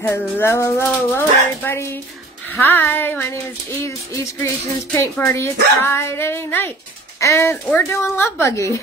Hello, hello, hello, everybody. Hi, my name is Eve's Eve's Creations Paint Party. It's Friday night, and we're doing Love Buggy.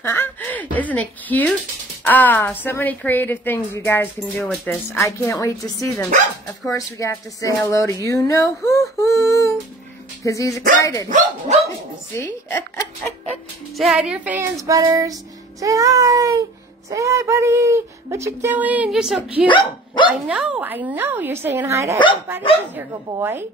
Isn't it cute? Ah, so many creative things you guys can do with this. I can't wait to see them. Of course, we have to say hello to you know who who, because he's excited. see? say hi to your fans, Butters. Say hi. Say hi, buddy. What you doing? You're so cute. I know, I know. You're saying hi to everybody. You're a good boy.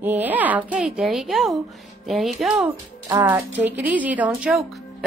Yeah, okay. There you go. There you go. Uh, take it easy. Don't choke.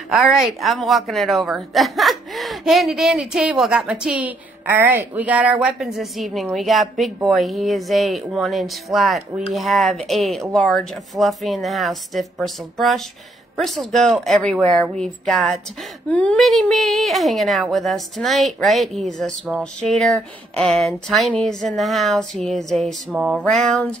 All right, I'm walking it over. Handy dandy table. Got my tea. All right, we got our weapons this evening. We got Big Boy. He is a one inch flat. We have a large fluffy in the house stiff bristled brush. Bristles go everywhere. We've got Mini Me hanging out with us tonight, right? He's a small shader. And Tiny's in the house. He is a small round.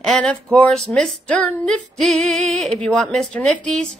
And of course, Mr. Nifty. If you want Mr. Nifty's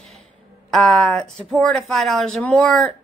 uh, support of $5 or more,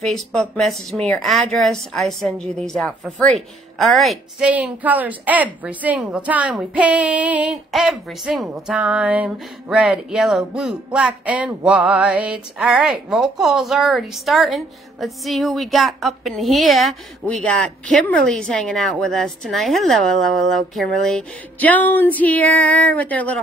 Facebook message me your address. I send you these out for free. Alright, same colors every single time we paint. Every single time. Red, yellow, blue, black, and white. Alright, roll call's already starting. Let's see who we got up in here. We got Kimberly's hanging out with us tonight. Hello, hello, hello, Kimberly. Joan's here with their little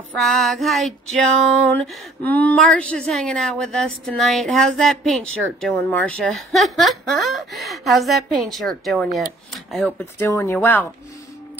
frog. Hi, Joan. Marsha's hanging out with us tonight. How's that paint shirt doing, Marsha? How's that paint shirt doing you? I hope it's doing you well.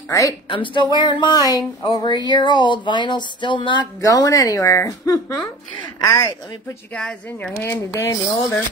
Alright, I'm still wearing mine. Over a year old. Vinyl's still not going anywhere. Alright, let me put you guys in your handy dandy holder.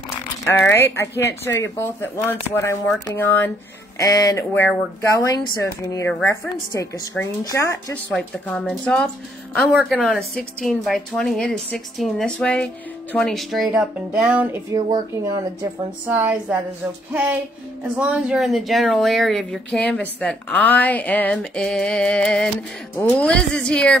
Alright, I can't show you both at once what I'm working on and where we're going. So if you need a reference, take a screenshot. Just swipe the comments off. I'm working on a 16 by 20. It is 16 this way. 20 straight up and down. If you're working on a different size, that is okay. As long as you're in the general area of your canvas that I am in. Liz is here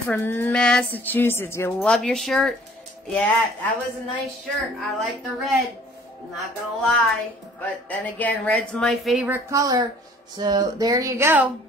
from Massachusetts. You love your shirt? Yeah, that was a nice shirt. I like the red. Not gonna lie. But then again, red's my favorite color. So there you go.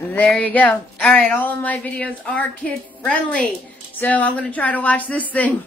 There you go. Alright, all of my videos are kid friendly. So I'm to try to watch this thing.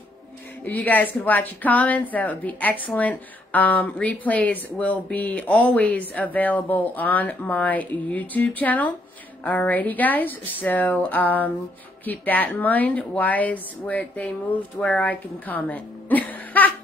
If you guys could watch your comments, that would be excellent. Um, replays will be always available on my YouTube channel. Alrighty, guys. So um, keep that in mind. Why is where they moved where I can comment?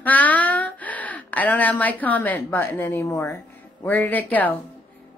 I don't have my comment button anymore. Where did it go?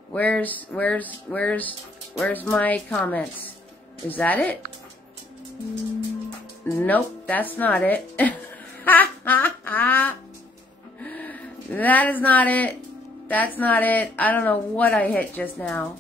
Where's where's where's where's my comments? Is that it? Nope, that's not it. that is not it. That's not it. I don't know what I hit just now.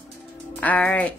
Alright.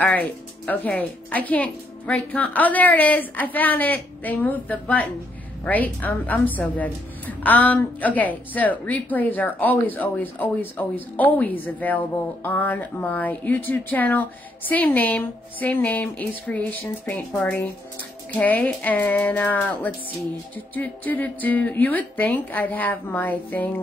Alright. Okay. I can't write con- Oh, there it is. I found it. They moved the button. Right? I'm, I'm so good. Um, okay, so replays are always, always, always, always, always available on my YouTube channel. Same name, same name, Eve's Creations Paint Party. Okay, and uh, let's see. Do, do, do, do, do. You would think I'd have my thing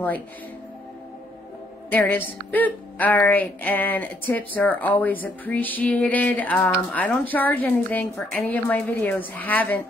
like, there it is. Boop. All right, and tips are always appreciated. Um, I don't charge anything for any of my videos. Haven't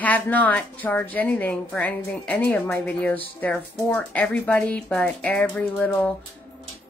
have not charged anything for anything, any of my videos. They're for everybody, but every little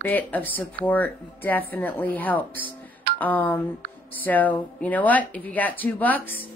bit of support definitely helps. Um, so, you know what? If you got two bucks,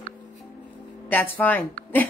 that's fine.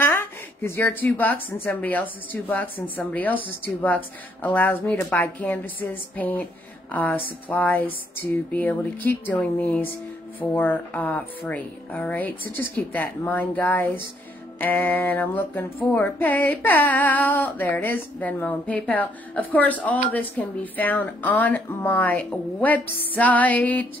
Because your two bucks and somebody else's two bucks and somebody else's two bucks allows me to buy canvases, paint, uh, supplies to be able to keep doing these for uh, free. All right, so just keep that in mind, guys. And I'm looking for PayPal. There it is, Venmo and PayPal. Of course, all this can be found on my website,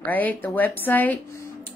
right? The website.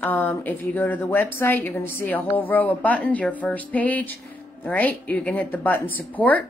Um, if you go to the website, you're going to see a whole row of buttons, your first page, right? You can hit the button support.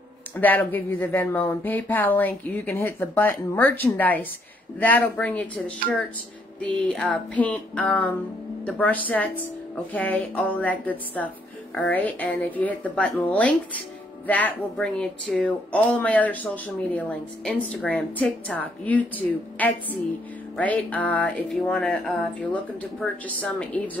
That'll give you the Venmo and PayPal link. You can hit the button merchandise. That'll bring you to the shirts the uh, paint, um, the brush sets, okay, all that good stuff, all right, and if you hit the button linked, that will bring you to all of my other social media links Instagram, TikTok, YouTube, Etsy, right? Uh, if you want to, uh, if you're looking to purchase some Eve's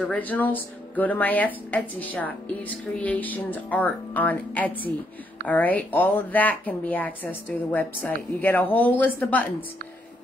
Originals, go to my Etsy shop, Eve's Creations Art on Etsy. All right, all of that can be accessed through the website. You get a whole list of buttons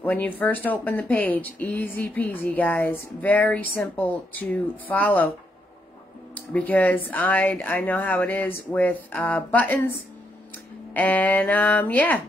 when you first open the page. Easy peasy, guys. Very simple to follow because I I know how it is with uh, buttons, and um, yeah,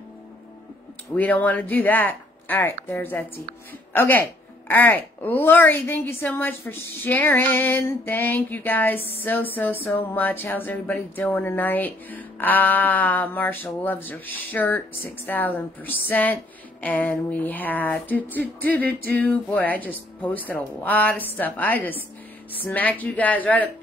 we don't want to do that. All right, there's Etsy. Okay, all right, Lori, thank you so much for sharing. Thank you guys so so so much. How's everybody doing tonight? Ah, uh, Marsha loves her shirt, six thousand percent. And we had do do do do do. Boy, I just posted a lot of stuff. I just smacked you guys right up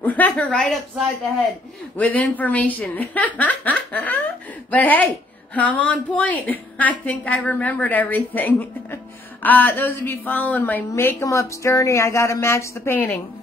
right upside the head with information. but hey, I'm on point. I think I remembered everything. Uh, those of you following my Make 'em Ups journey, I got to match the painting.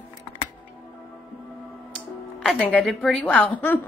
I think I did pretty well. all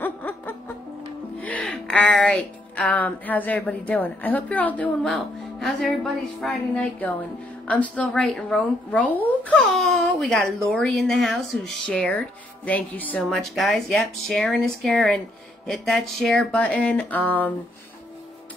right. Um, how's everybody doing? I hope you're all doing well. How's everybody's Friday night going? I'm still writing roll, roll call. We got Lori in the house who shared. Thank you so much, guys. Yep, sharing is caring. Hit that share button. Um,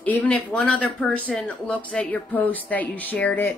even if one other person looks at your post that you shared it,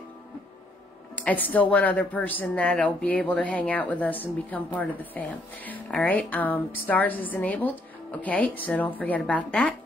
it's still one other person that'll be able to hang out with us and become part of the fam. All right, um, stars is enabled. Okay, so don't forget about that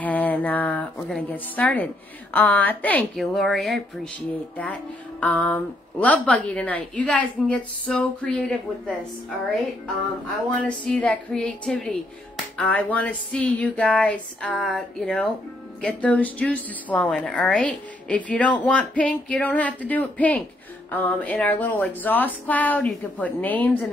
and uh, we're gonna get started. Uh, thank you, Lori. I appreciate that. Um, love buggy tonight. You guys can get so creative with this. All right. Um, I want to see that creativity. I want to see you guys. Uh, you know, get those juices flowing. All right. If you don't want pink, you don't have to do it pink. Um, in our little exhaust cloud, you can put names and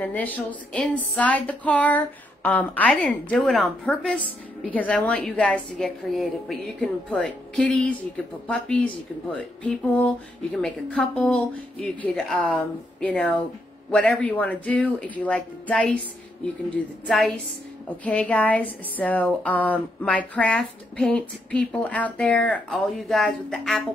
initials inside the car. Um, I didn't do it on purpose because I want you guys to get creative. But you can put kitties, you can put puppies, you can put people, you can make a couple, you could, um, you know, whatever you want to do. If you like the dice, you can do the dice. Okay, guys, so um, my craft paint people out there, all you guys with the apple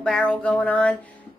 barrel going on,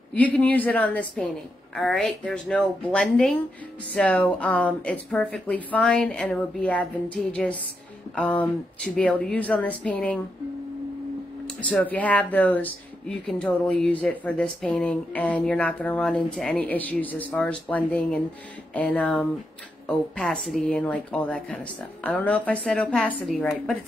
you can use it on this painting. All right, there's no blending, so um, it's perfectly fine, and it would be advantageous um, to be able to use on this painting. So if you have those, you can totally use it for this painting and you're not going to run into any issues as far as blending and, and um, opacity and like all that kind of stuff. I don't know if I said opacity right, but it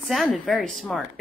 sounded very smart.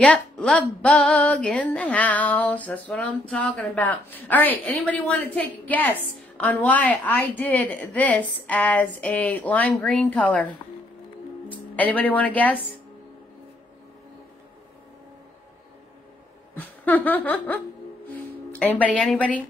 Yep, love bug in the house. That's what I'm talking about. All right, anybody want to take a guess on why I did this as a lime green color. Anybody want to guess? anybody, anybody?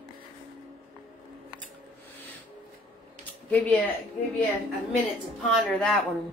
Give you, give you a minute to ponder that one.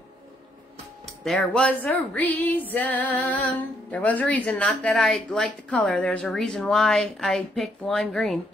There was a reason. There was a reason, not that I like the color. There's a reason why I picked lime green.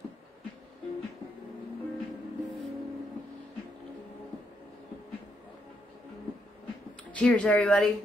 Cheers, everybody.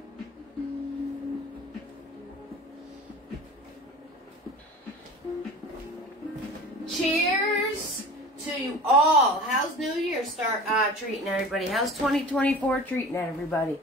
Cheers to you all. How's New Year start uh, treating everybody? How's 2024 treating everybody?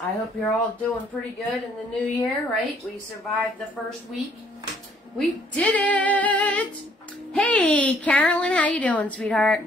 I hope you're all doing pretty good in the new year, right? We survived the first week. We did it! Hey, Carolyn, how you doing, sweetheart?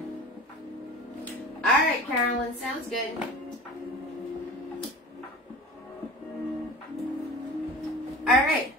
All right, Carolyn, sounds good. Alright.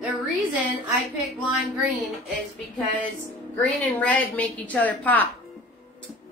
The reason I picked lime green is because green and red make each other pop.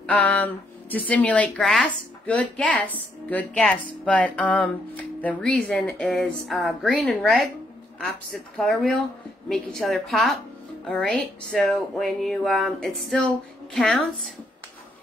Um, to simulate grass, good guess, good guess. But um, the reason is uh, green and red, opposite the color wheel, make each other pop. Alright, so when you, um, it still counts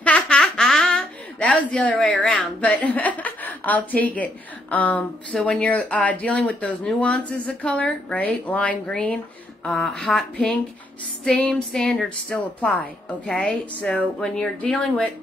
that was the other way around, but I'll take it. Um, so when you're uh, dealing with those nuances of color, right, lime green, uh, hot pink, same standards still apply, okay? So when you're dealing with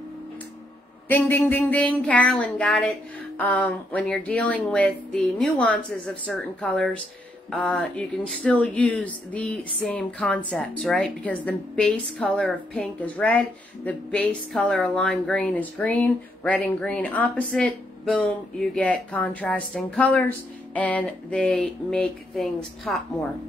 Ding, ding, ding, ding. Carolyn got it. Um, when you're dealing with the nuances of certain colors, uh, you can still use the same concepts, right? Because the base color of pink is red, the base color of lime green is green, red and green opposite, boom, you get contrasting colors, and they make things pop more.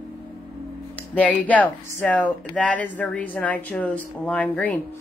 There you go. So that is the reason I chose lime green.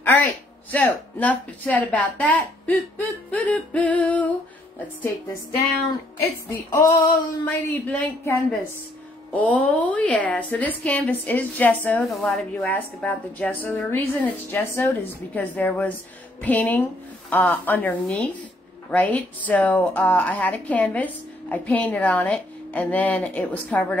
All right, so enough said about that. Boop, boop, boo, boo. Let's take this down. It's the almighty blank canvas. Oh yeah, so this canvas is gessoed. A lot of you ask about the gesso. The reason it's gessoed is because there was painting uh, underneath, right? So uh, I had a canvas, I painted on it, and then it was covered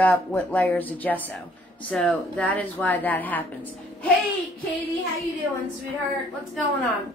up with layers of gesso. So that is why that happens. Hey, Katie, how you doing, sweetheart? What's going on?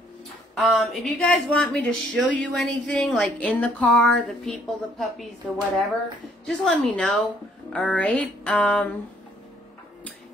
Um, if you guys want me to show you anything, like in the car, the people, the puppies, the whatever, just let me know. All right. Um,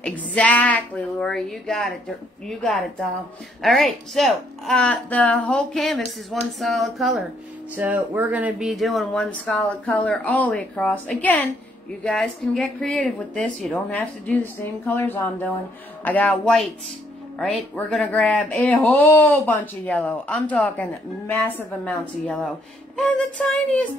exactly, Laura. You got it. You got it, doll. All right. So, uh, the whole canvas is one solid color. So, we're going to be doing one solid color all the way across. Again, you guys can get creative with this. You don't have to do the same colors I'm doing. I got white, right? We're going to grab a whole bunch of yellow. I'm talking massive amounts of yellow. And the tiniest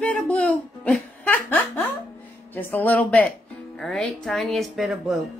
bit of blue. Just a little bit. All right, tiniest bit of blue.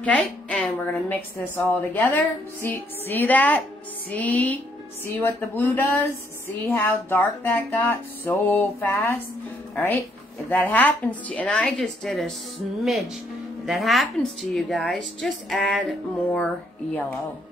Okay, and we're going to mix this all together. See, see that? See, see what the blue does? See how dark that got so fast? All right, if that happens to you, and I just did a smidge, that happens to you guys, just add more yellow.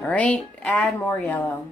All right, add more yellow.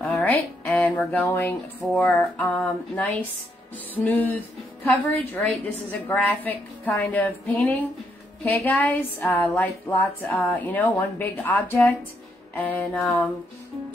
All right, and we're going for um, nice, smooth coverage, right? This is a graphic kind of painting. Okay, guys, uh, like lots, uh, you know, one big object and um,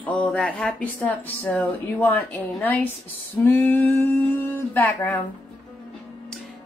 all that happy stuff. So you want a nice, smooth background.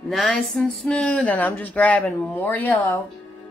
Nice and smooth, and I'm just grabbing more yellow,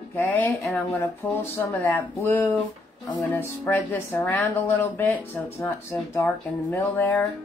okay? And I'm to pull some of that blue. I'm to spread this around a little bit so it's not so dark in the middle there.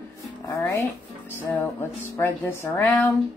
All right, so let's spread this around.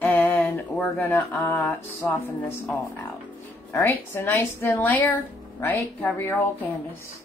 And we're to uh, soften this all out. All right, so nice thin layer right? Cover your whole canvas.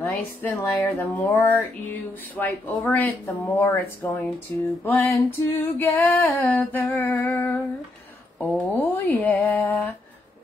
Nice thin layer. The more you swipe over it, the more it's going to blend together. Oh, yeah.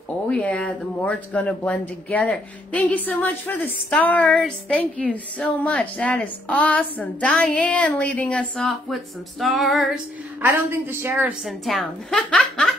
Oh, yeah. The more it's going to blend together. Thank you so much for the stars. Thank you so much. That is awesome. Diane leading us off with some stars. I don't think the sheriff's in town.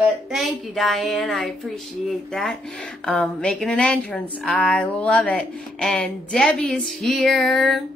But thank you, Diane. I appreciate that. Um, making an entrance. I love it. And Debbie is here.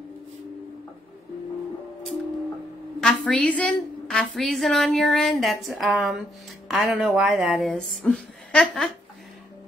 I freezing? I freezing on your end? That's, um, I don't know why that is.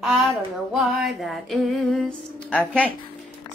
I don't know why that is. Okay.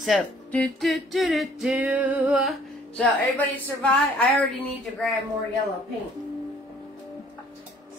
So, do, do, do, do, do. So, everybody survive? I already need to grab more yellow paint.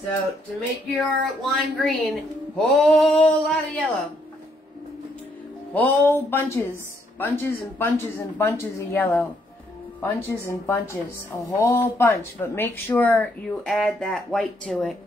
So to make your lime green, whole lot of yellow. Whole bunches, bunches and bunches and bunches of yellow. Bunches and bunches, a whole bunch, but make sure you add that white to it.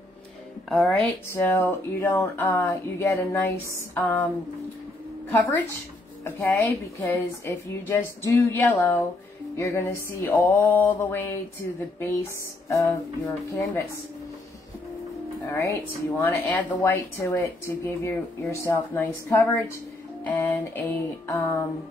All right, so you don't, uh, you get a nice um, coverage, okay? Because if you just do yellow, you're going to see all the way to the base of your canvas. Alright, so you want to add the white to it to give you yourself nice coverage. And a, um,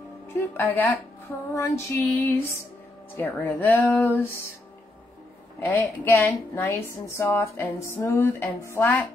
I got crunchies. Let's get rid of those. Okay, again, nice and soft and smooth and flat,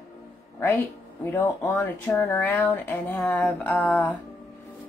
right? We don't want to turn around and have uh,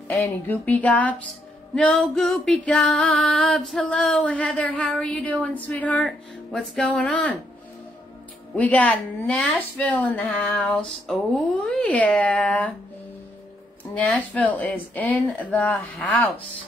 any goopy gobs. No goopy gobs. Hello, Heather. How are you doing, sweetheart? What's going on? We got Nashville in the house. Oh, yeah. Nashville is in the house.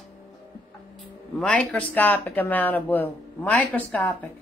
Microscopic amount of blue. Microscopic.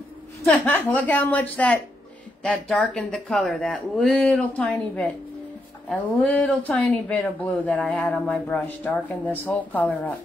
Look how much that that darkened the color. That little tiny bit. a little tiny bit of blue that I had on my brush, darkened this whole color up.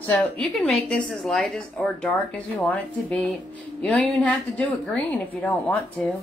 So you can make this as light as or dark as you want it to be. You don't even have to do it green if you don't want to.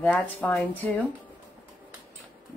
That's fine too.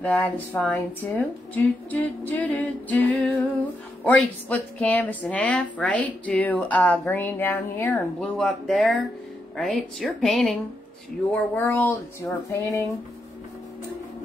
That is fine too. Do, do, do, do, do. Or you can split the canvas in half, right? Do uh, green down here and blue up there, right? It's your painting. It's your world. It's your painting.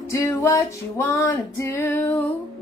Do what you want to do.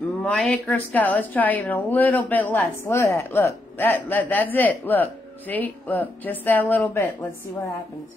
My acre Scott. Let's try even a little bit less. Look at that. Look. That, that That's it. Look. See? Look. Just that little bit. Let's see what happens.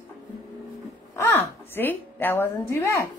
Ah, see? That wasn't too bad.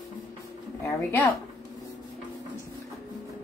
There we go.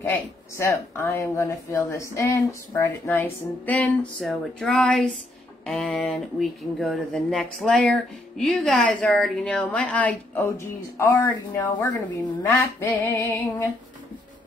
Okay, so I am going to fill this in, spread it nice and thin so it dries, and we can go to the next layer. You guys already know, my OGs already know, we're going to be mapping.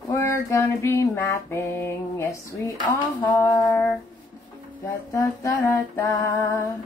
We're to be mapping. Yes, we are. Da, da, da, da, da.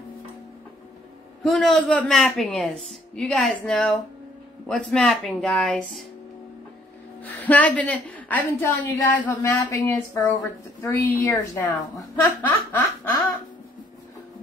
Who knows what mapping is? You guys know. What's mapping, guys? I've been I've been telling you guys what mapping is for over three years now.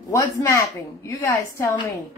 What's mapping? You guys tell me.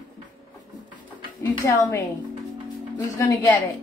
You tell me. Who's gonna get it?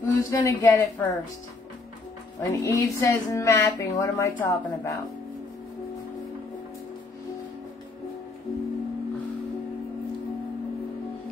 Who's gonna get it first? When Eve says mapping, what am I talking about?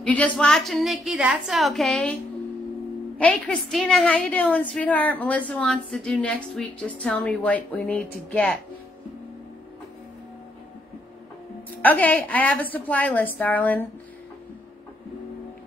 You just watching, Nikki? That's okay. Hey, Christina, how you doing, sweetheart? Melissa wants to do next week. Just tell me what we need to get. Okay, I have a supply list, darling.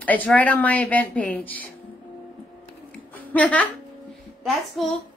It's right on my event page. That's cool.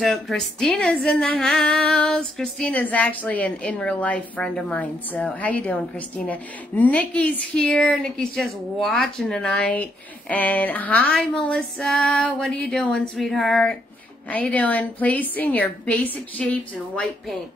So Christina's in the house. Christina's actually an in real life friend of mine. So how you doing, Christina? Nikki's here. Nikki's just watching tonight. And hi, Melissa. What are you doing, sweetheart? How you doing? Placing your basic shapes in white paint.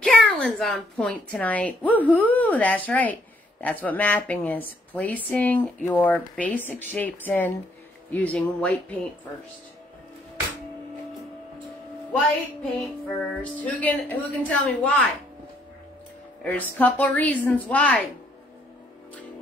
Carolyn's on point tonight. Woohoo! That's right. That's what mapping is. Placing your basic shapes in using white paint first. White paint first. Who can who can tell me why? There's a couple reasons why.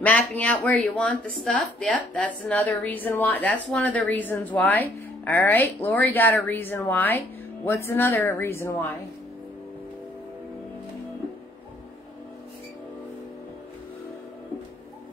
Mapping out where you want the stuff. Yep, that's another reason why. That's one of the reasons why. All right, Lori got a reason why. What's another reason why?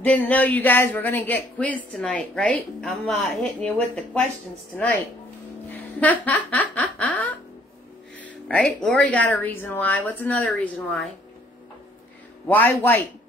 Didn't know you guys were going to get quiz tonight, right? I'm uh, hitting you with the questions tonight. right? Lori got a reason why. What's another reason why? Why white?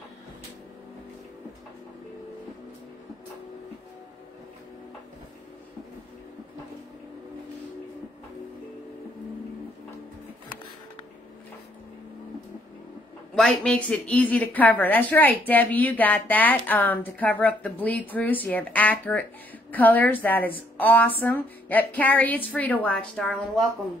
White makes it easy to cover. That's right, Debbie, you got that. Um, to cover up the bleed through so you have accurate colors. That is awesome. Yep, Carrie, it's free to watch, darling. Welcome.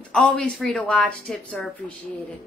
It's always free to watch. Tips are appreciated.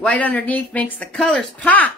White underneath makes the colors pop.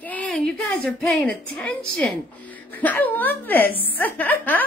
Damn, you guys are paying attention. I love this.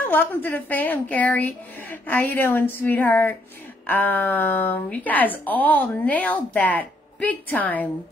Welcome to the fam, Carrie. How you doing, sweetheart? Um, you guys all nailed that. Big time.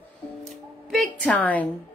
Big time.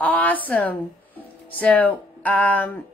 Awesome. So, um,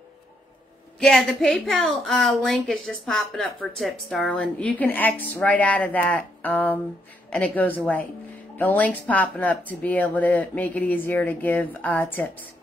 yeah, the PayPal uh, link is just popping up for tips, darling. You can X right out of that, um, and it goes away. The link's popping up to be able to make it easier to give uh, tips.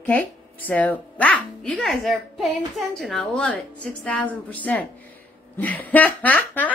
Okay? So, wow, you guys are paying attention. I love it. 6,000%.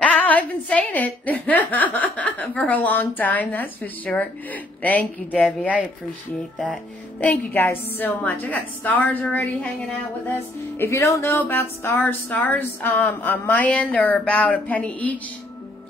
I've been saying it for a long time, that's for sure. Thank you, Debbie. I appreciate that. Thank you guys so much. I got stars already hanging out with us. If you don't know about stars, stars um, on my end are about a penny each,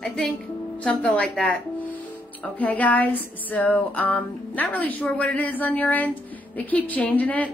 I think. Something like that. Okay, guys? So, um, not really sure what it is on your end. They keep changing it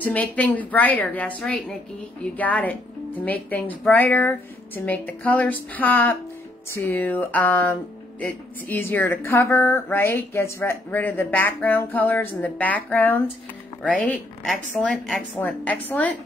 to make things brighter. That's right, Nikki. You got it. To make things brighter to make the colors pop, to, um, it's easier to cover, right? Gets rid of the background colors and the background, right? Excellent, excellent, excellent.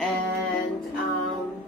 And, um,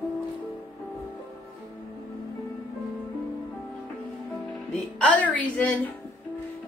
the other reason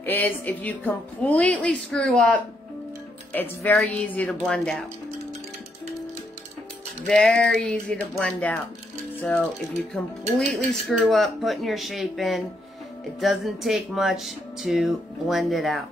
is if you completely screw up, it's very easy to blend out. Very easy to blend out. So if you completely screw up putting your shape in, it doesn't take much to blend it out.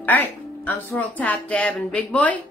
Alright, I'm Swirl Tap Dab and Big Boy.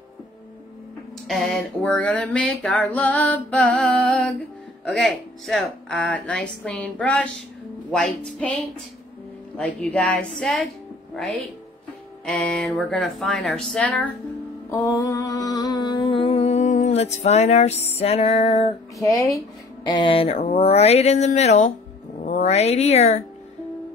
And we're to make our love bug. Okay, so, uh, nice clean brush, white paint, like you guys said, right? And we're to find our center. Let's find our center, okay? And right in the middle, right here,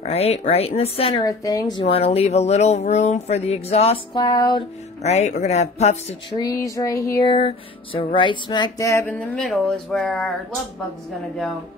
right? Right in the center of things. You want to leave a little room for the exhaust cloud, right? We're going to have puffs of trees right here. So right smack dab in the middle is where our love bug is going to go.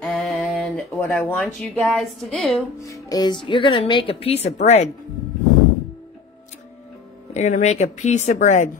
And what I want you guys to do is you're going to make a piece of bread. You're going to make a piece of bread.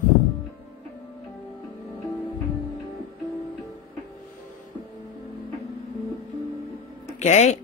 Okay.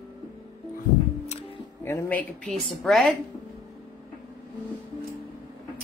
You're going to make a piece of bread.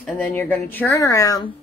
And then you're going to turn around.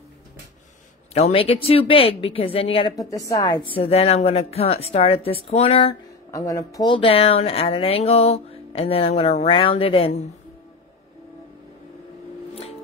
Don't make it too big because then you got to put the sides. So then I'm going to start at this corner. I'm going to pull down at an angle and then I'm going to round it in.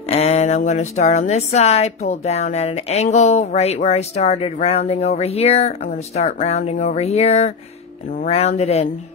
And I'm going to start on this side, pull down at an angle right where I started rounding over here. I'm going to start rounding over here and round it in.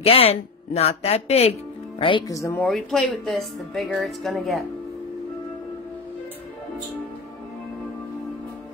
Again, not that big, right? Because the more we play with this, the bigger it's going to get.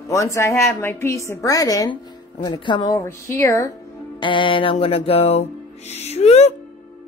Once I have my piece of bread in, I'm going to come over here and I'm going to go shoop,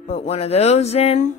put one of those in.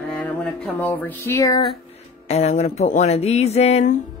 And I'm going to come over here and I'm going to put one of these in.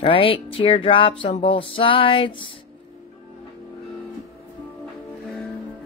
Right? Teardrops on both sides.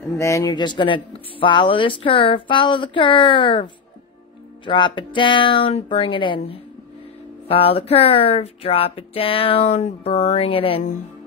And then you're just going to follow this curve. Follow the curve. Drop it down, bring it in. Follow the curve, drop it down, bring it in.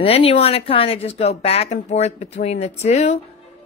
And then you want to kind of just go back and forth between the two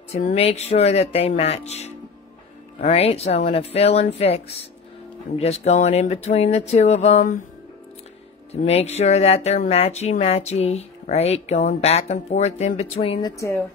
to make sure that they match. Alright, so I'm going to fill and fix. I'm just going in between the two of them to make sure that they're matchy-matchy, right? Going back and forth in between the two.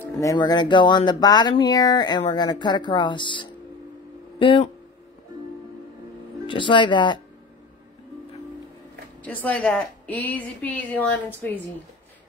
And then we're going to go on the bottom here and we're going to cut across. Boom. Just like that. Just like that. Easy peasy lemon squeezy.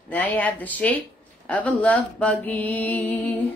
Now you have the shape of a love buggy.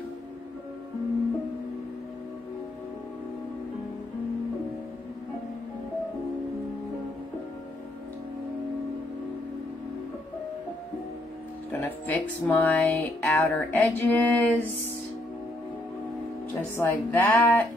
Gonna fix my outer edges. Just like that.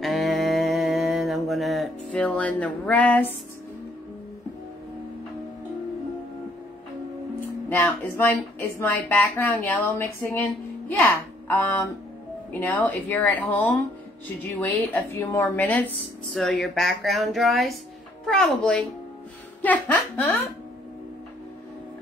And I'm gonna fill in the rest. Now, is my is my background yellow mixing in? Yeah. Um, you know, if you're at home, should you wait a few more minutes so your background dries? Probably.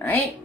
Alright.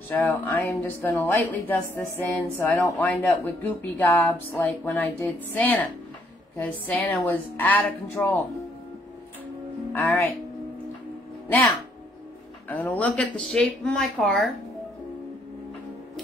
So I am just going to lightly dust this in so I don't wind up with goopy gobs like when I did Santa. Because Santa was out of control. Alright. Now, I'm going to look at the shape of my car.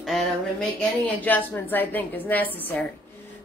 And I'm going to make any adjustments I think is necessary.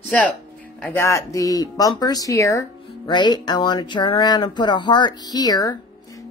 So, I got the bumpers here, right? I want to turn around and put a heart here,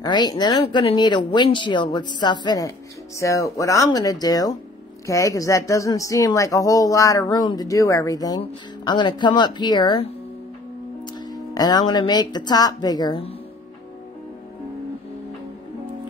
alright? And then I'm going to need a windshield with stuff in it. So, what I'm going to do, okay, because that doesn't seem like a whole lot of room to do everything, I'm going to come up here, and I'm going to make the top bigger.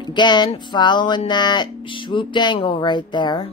Again, following that swooped angle right there.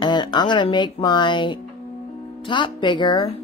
And I'm going to make my top bigger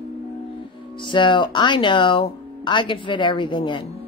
so I know I can fit everything in.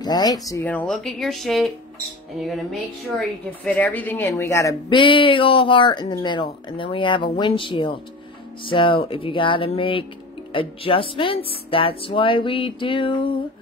Okay, so you're going to look at your shape and you're going to make sure you can fit everything in. We got a big old heart in the middle and then we have a windshield. So if you got to make adjustments, that's why we do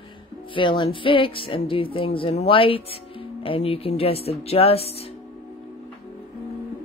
fill and fix and do things in white and you can just adjust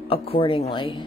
accordingly.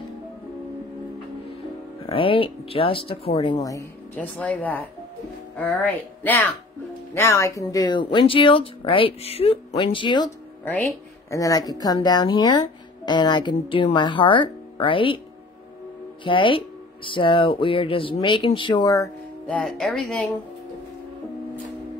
Alright, just accordingly. Just like that. Alright, now, now I can do windshield, right? Shoot, windshield, right? And then I could come down here and I can do my heart, right? Okay, so we are just making sure that everything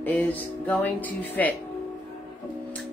is going to fit.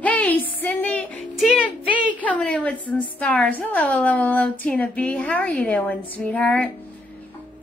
Hey, Cindy, Tina B coming in with some stars. Hello, hello, hello, Tina B. How are you doing, sweetheart?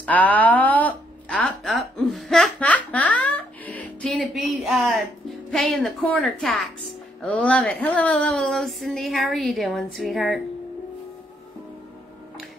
Oh, up, up. Tina B uh, paying the corner tax. Love it. Hello, hello, hello, Cindy. How are you doing, sweetheart?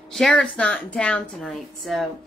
Sheriff's not in town tonight, so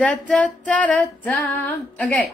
Da da da da da. Okay,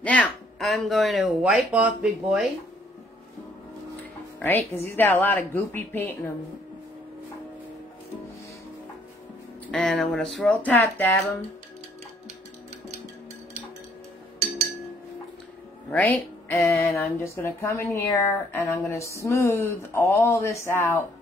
now I'm going to wipe off Big Boy. Right, because he's got a lot of goopy paint in him. And I'm going to swirl tap dab him. Right? And I'm just going to come in here and I'm going to smooth all this out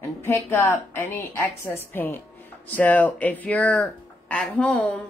and pick up any excess paint. So if you're at home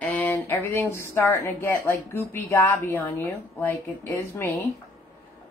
and everything's starting to get like goopy gobby on you, like it is me,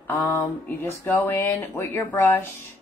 um, you just go in with your brush,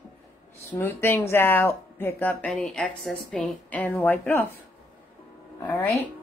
smooth things out, pick up any excess paint, and wipe it off. Alright?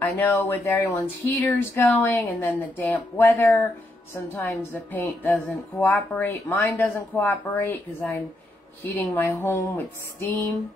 I know with everyone's heaters going and then the damp weather, sometimes the paint doesn't cooperate. Mine doesn't cooperate because I'm heating my home with steam.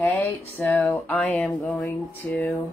Okay, so I am going to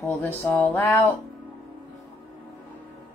pull this all out,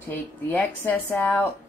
take the excess out,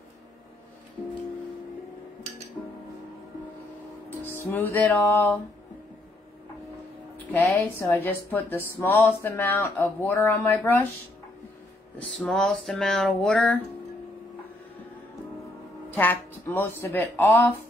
smooth it all. Okay, so I just put the smallest amount of water on my brush, the smallest amount of water, tapped most of it off,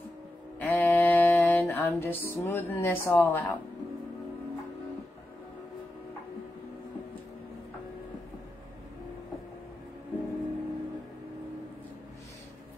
and I'm just smoothing this all out.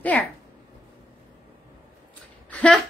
There.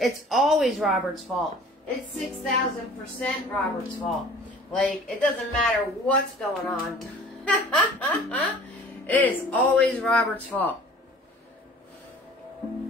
it's always Robert's fault. It's 6,000% Robert's fault. Like, it doesn't matter what's going on. it is always Robert's fault.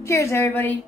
Cheers, everybody.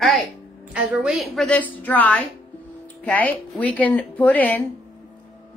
Alright, as we're waiting for this to dry, okay, we can put in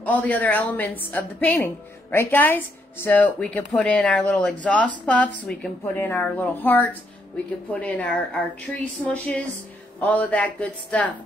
all the other elements of the painting. Right, guys? So we could put in our little exhaust puffs, we can put in our little hearts, we could put in our, our tree smushes, all of that good stuff.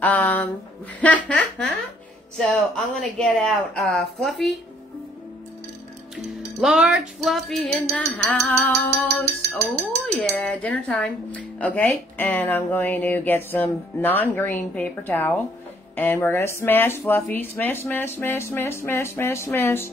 Um, so I'm going to get out uh, Fluffy Large Fluffy in the house. Oh, yeah, dinner time. Okay, and I'm going to get some non-green paper towel. And we're going to smash Fluffy. Smash, smash, smash, smash, smash, smash, smash.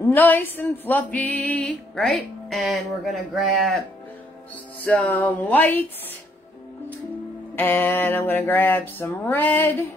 Nice and fluffy, right? And we're going to grab some whites. And I'm going to grab some red.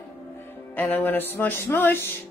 And I'm going to smush, smush.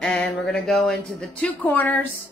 And we're going to go into the two corners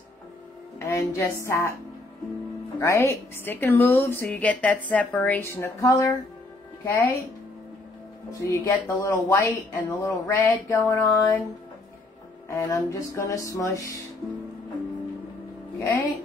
and just tap, right? Stick and move so you get that separation of color, okay? So you get the little white and the little red going on. And I'm just going to smush, okay?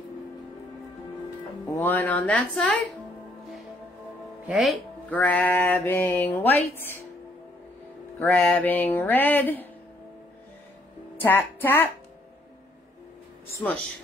One on that side. Okay, grabbing white, grabbing red, Tap, tap. Smush.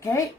Okay?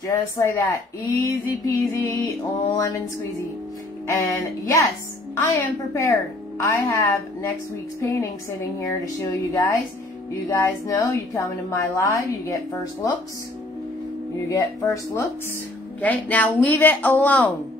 Just like that. Easy peasy, lemon squeezy. And yes, I am prepared. I have next week's painting sitting here to show you guys. You guys know you come into my live, you get first looks. You get first looks. Okay, now leave it alone.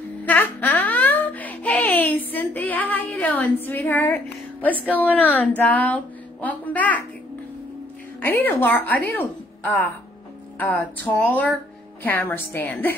hey, Cynthia, how you doing, sweetheart? What's going on, doll? Welcome back. I need a lar I need a uh, taller camera stand.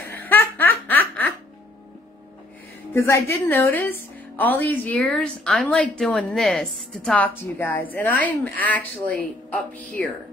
Because I did notice all these years, I'm like doing this to talk to you guys. And I'm actually up here.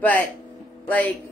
But, like,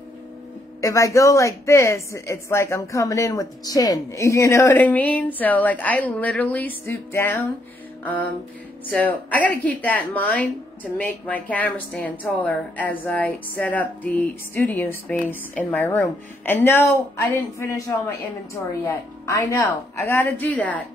if I go like this, it's like I'm coming in with the chin. You know what I mean? So, like, I literally stoop down. Um, so, I got to keep that in mind to make my camera stand taller as I set up the studio space in my room. And no, I didn't finish all my inventory yet. I know. I got to do that.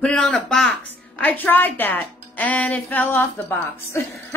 Put it on a box. I tried that and it fell off the box.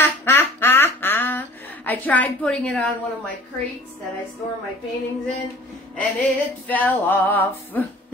I tried putting it on one of my crates that I store my paintings in and it fell off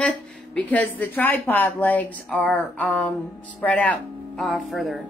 because the tripod legs are um, spread out uh, further.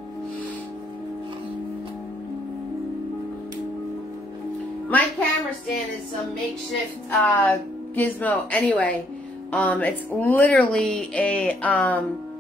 My camera stand is some makeshift uh, gizmo anyway. Um, it's literally a um,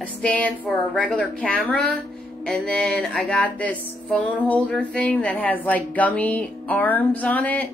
a stand for a regular camera. And then I got this phone holder thing that has like gummy arms on it.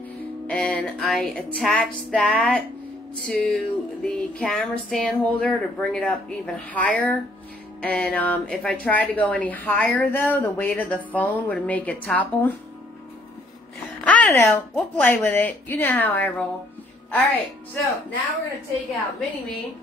And I attached that to the camera stand holder to bring it up even higher. And um, if I tried to go any higher though, the weight of the phone would make it topple. I don't know. We'll play with it. You know how I roll. Alright, so now we're going to take out Mini-Me.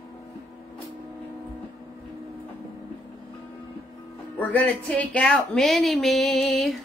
We're going to take out Mini-Me.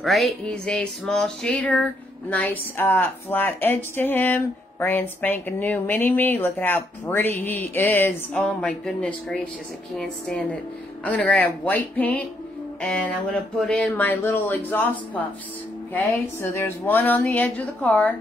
Right? He's a small shader. Nice uh, flat edge to him. Brand spanking new Mini-Me. Look at how pretty he is. Oh my goodness gracious. I can't stand it. I'm going to grab white paint. And I'm going to put in my little exhaust puffs. Okay? So there's one on the edge of the car.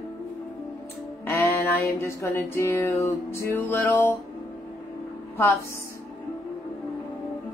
And I am just going to do two little puffs.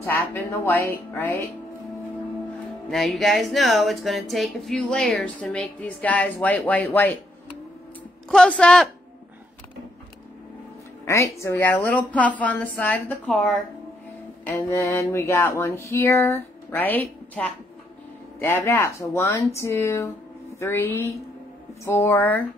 Tap in the white, right? Now you guys know it's going to take a few layers to make these guys white, white, white. Close up. Alright, so we got a little puff on the side of the car. And then we got one here, right? Tap, dab it out. So one, two, three, four,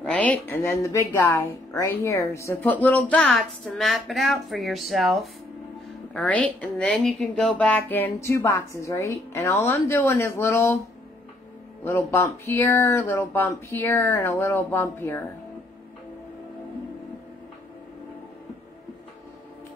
right? And then the big guy right here. So put little dots to map it out for yourself. All right, and then you can go back in two boxes, right? And all I'm doing is little, little bump here, little bump here, and a little bump here.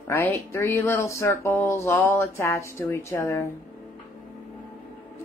Right? Three little circles all attached to each other.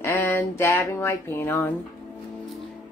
And dabbing my paint on.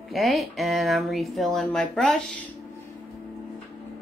Okay, and I'm refilling my brush.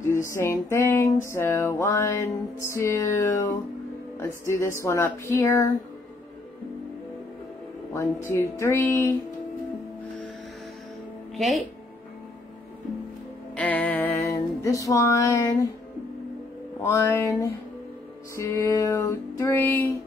Do the same thing. So one, two, let's do this one up here. One, two, three. Okay. And this one. One, two, three.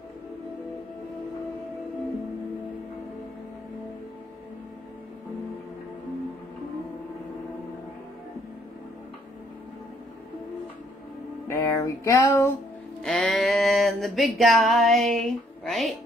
There we go. And the big guy, right?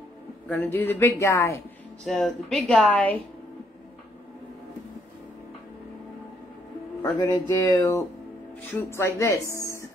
We're to do the big guy. So the big guy, we're to do shoots like this.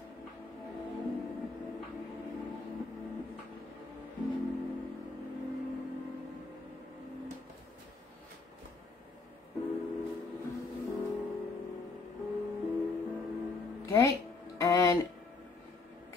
Okay,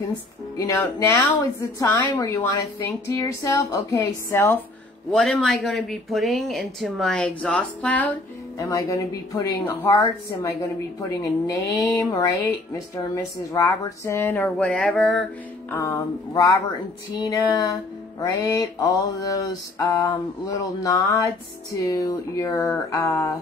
you know, now is the time where you want to think to yourself, okay, self, what am I going to be putting into my exhaust cloud? Am I going to be putting hearts? Am I going to be putting a name, right? Mr. and Mrs. Robertson or whatever. Um, Robert and Tina, right? All those um, little nods to your uh,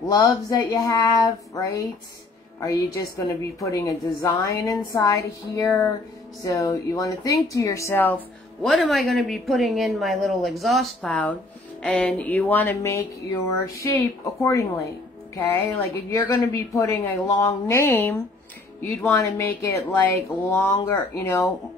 loves that you have, right? Are you just going to be putting a design inside here? So you want to think to yourself, what am I going to be putting in my little exhaust cloud? And you want to make your shape accordingly, okay? Like if you're going to be putting a long name, you'd want to make it like longer, you know,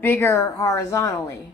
bigger horizontally,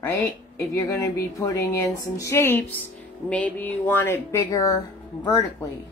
right? If you're going to be putting in some shapes, maybe you want it bigger vertically.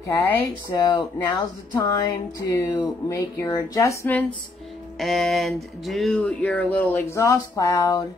Okay, so now's the time to make your adjustments and do your little exhaust cloud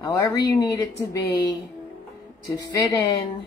however you need it to be to fit in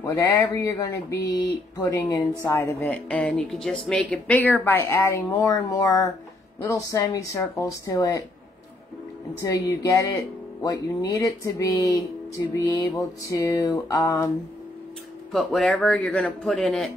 whatever you're going to be putting inside of it. And you could just make it bigger by adding more and more little semicircles to it until you get it what you need it to be to be able to um, put whatever you're going to put in it.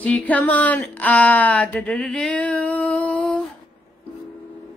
So you come on, uh.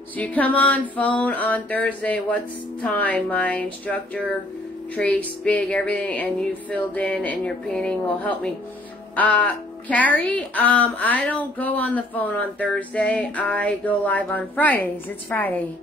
So you come on phone on Thursday. What's time? My instructor trace big everything, and you filled in, and your painting will help me. Uh, Carrie, um, I don't go on the phone on Thursday. I go live on Fridays. It's Friday.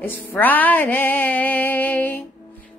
It's Friday.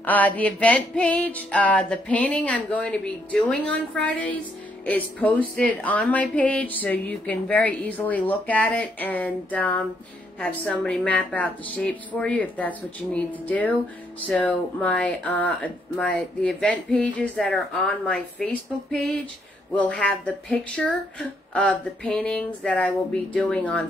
Uh, the event page, uh, the painting I'm going to be doing on Fridays is posted on my page so you can very easily look at it and um, have somebody map out the shapes for you if that's what you need to do. So my uh, my the event pages that are on my Facebook page will have the picture of the paintings that I will be doing on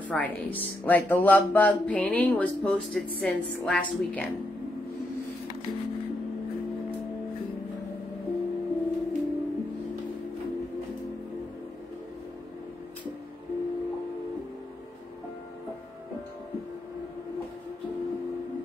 Fridays. Like the Love Bug painting was posted since last weekend.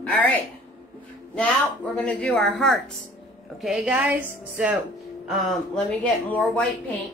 Alright, now we're to do our hearts. Okay, guys? So, um, let me get more white paint.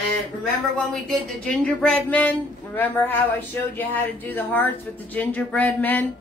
And remember when we did the gingerbread men? Remember how I showed you how to do the hearts with the gingerbread men?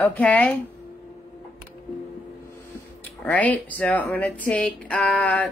Okay? Alright, so I'm going to take uh,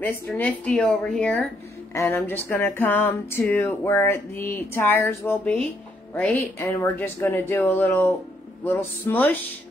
Mr. Nifty over here. And I'm just going to come to where the tires will be. Right? And we're just going to do a little, little smush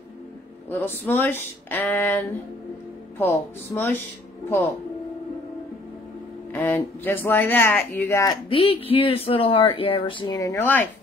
little smush and pull, smush, pull. And just like that, you got the cutest little heart you ever seen in your life.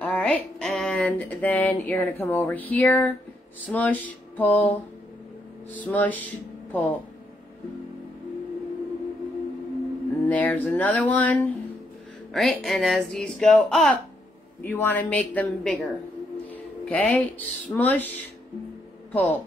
Alright, and then you're going to come over here, smush, pull, smush, pull. And there's another one. Alright, and as these go up, you want to make them bigger. Okay, smush, pull,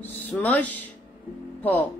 smush, pull.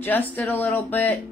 Adjust it a little bit.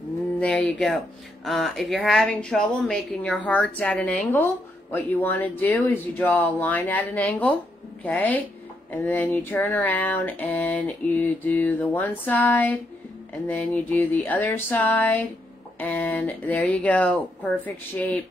There you go. Uh, if you're having trouble making your hearts at an angle, what you want to do is you draw a line at an angle, okay? And then you turn around and you do the one side, and then you do the other side, and there you go. Perfect shape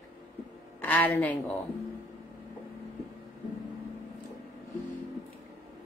at an angle.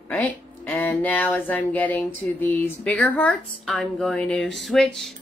right? And now as I'm getting to these bigger hearts, I'm going to switch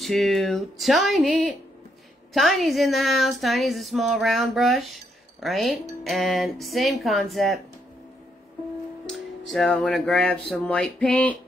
to Tiny. Tiny's in the house. Tiny's a small round brush, right? And same concept. So I'm going to grab some white paint.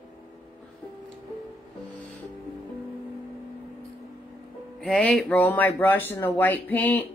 Okay, roll my brush in the white paint.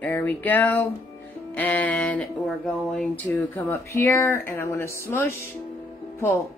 There we go. And we're going to come up here and I'm going to smush, pull,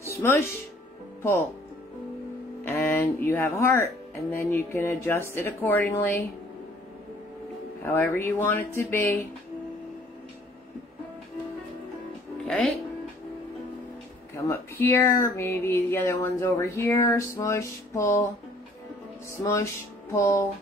smush, pull. And you have a heart and then you can adjust it accordingly, however you want it to be. Okay. Come up here, maybe the other one's over here, smush, pull, smush, pull,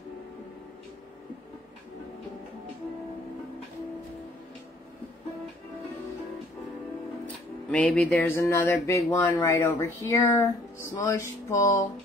maybe there's another big one right over here. Smush, pull,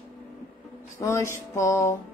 smush, pull.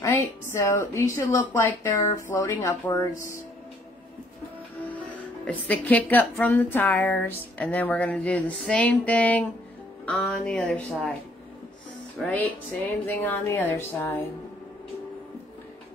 Right? So these should look like they're floating upwards. It's the kick up from the tires. And then we're going to do the same thing on the other side. Right? Same thing on the other side.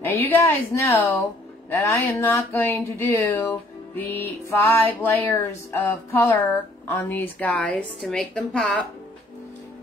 Now you guys know that I am not going to do the five layers of color on these guys to make them pop.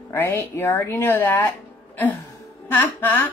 Right? You already know that.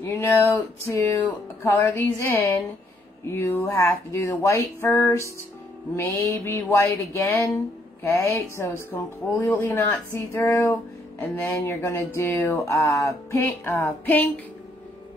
you know to color these in, you have to do the white first, maybe white again, okay? So it's completely not see-through. And then you're going to do uh, pink, uh, pink,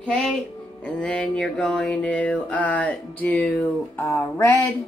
okay? And then you're going to uh, do uh, red,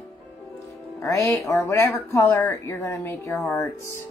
all right? Or whatever color you're going to make your hearts.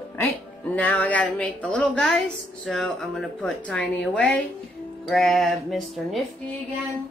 All right? Now I got to make the little guys. So I'm going to put Tiny away. Grab Mr. Nifty again.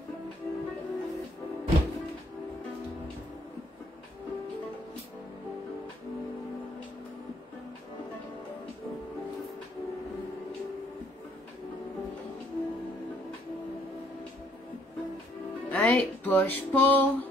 Right, push, pull,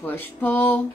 push, pull.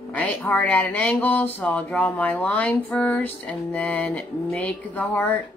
Right, heart at an angle, so I'll draw my line first and then make the heart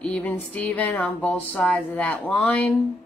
even Steven on both sides of that line.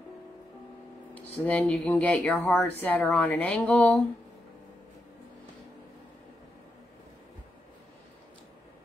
So then you can get your hearts that are on an angle.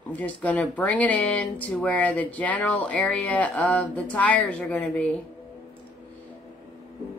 I'm just going to bring it in to where the general area of the tires are going to be.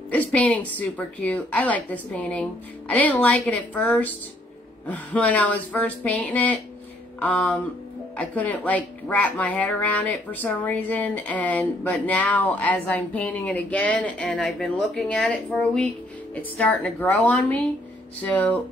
This painting's super cute. I like this painting. I didn't like it at first when I was first painting it. Um, I couldn't like wrap my head around it for some reason and but now as I'm painting it again and I've been looking at it for a week it's starting to grow on me so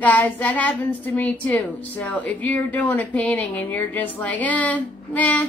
guys that happens to me too so if you're doing a painting and you're just like eh nah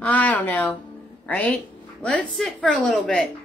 I don't know right let it sit for a little bit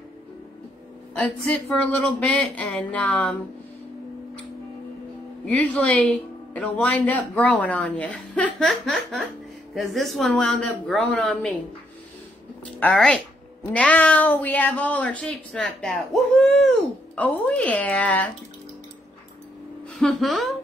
let it sit for a little bit and um usually it'll wind up growing on you. Because this one wound up growing on me. Alright, now we have all our shapes mapped out. Woohoo! Oh yeah!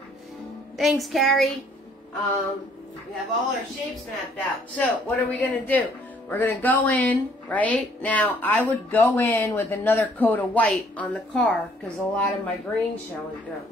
Thanks, Carrie. Um, we have all our shapes mapped out. So, what are we going to do? We're going to go in, right? Now, I would go in with another coat of white on the car because a lot of my green's showing through.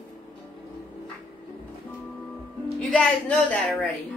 You guys know that already,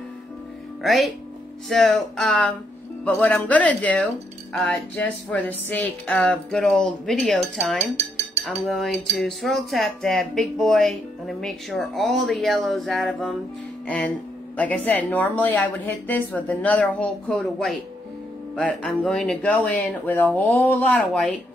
right? So, um, but what I'm going to do, uh, just for the sake of good old video time, I'm going to swirl tap that big boy. I'm going to make sure all the yellow's out of them. And like I said, normally I would hit this with another whole coat of white. But I'm going to go in with a whole lot of white.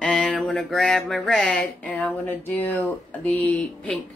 And I'm going to grab my red and I'm going to do the pink.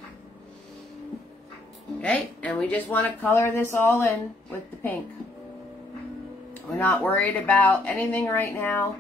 Okay, and we just want to color this all in with the pink. We're not worried about anything right now.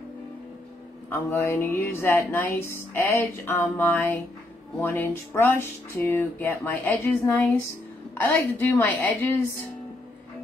I'm going to use that nice edge on my one inch brush to get my edges nice. I like to do my edges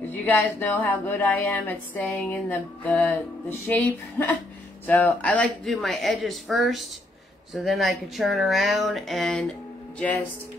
because you guys know how good I am at staying in the, the, the shape. so I like to do my edges first so then I could turn around and just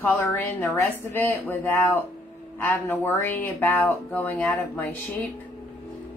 color in the rest of it without having to worry about going out of my shape.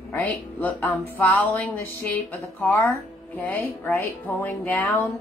Right? Look, I'm following the shape of the car. Okay, right? Pulling down,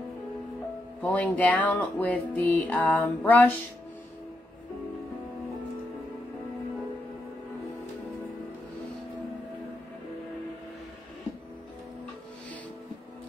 pulling down with the um, brush.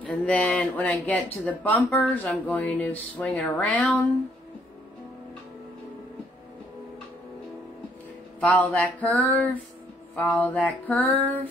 And then when I get to the bumpers, I'm going to swing it around. Follow that curve, follow that curve,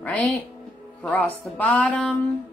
right? Cross the bottom.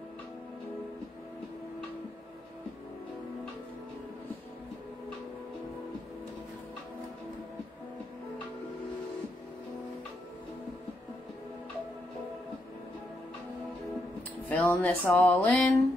Filling this all in.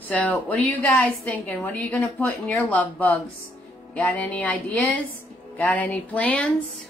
So, what are you guys thinking? What are you going to put in your love bugs? Got any ideas? Got any plans?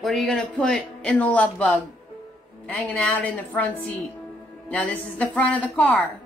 What are you going to put in the love bug? Hanging out in the front seat. Now, this is the front of the car.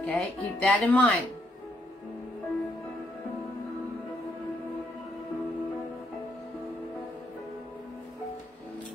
Okay, keep that in mind.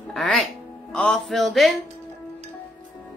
Alright, all filled in.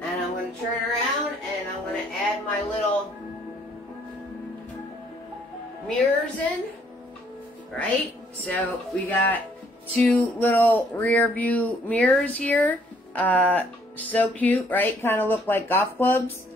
And I'm going to turn around and I'm going to add my little mirrors in. Right? So we got two little rear view mirrors here. Uh, so cute, right? Kind of look like golf clubs.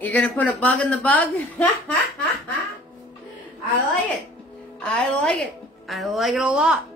You're going to put a bug in the bug? I like it. I like it. I like it a lot.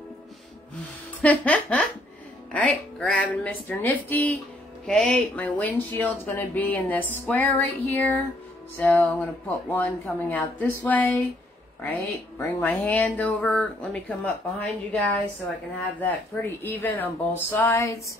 Alright, grabbing Mr. Nifty. Okay, my windshield's going to be in this square right here. So I'm going to put one coming out this way, right? Bring my hand over. Let me come up behind you guys so I can have that pretty even on both sides.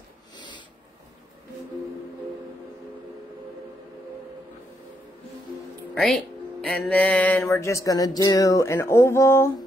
Right? And then we're just going to do an oval.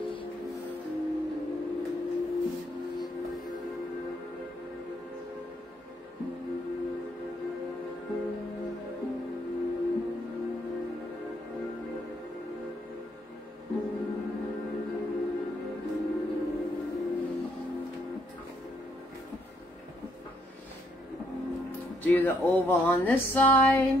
Oval on this side.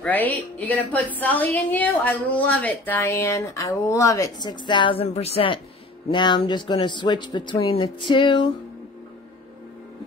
Right? You're going to put Sully in you? I love it, Diane. I love it. 6,000%. Now I'm just going to switch between the two.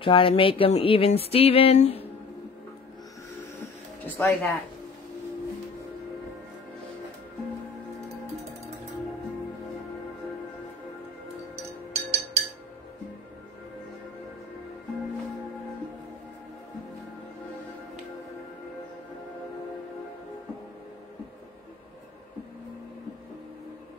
Try to make them even Steven. Just like that.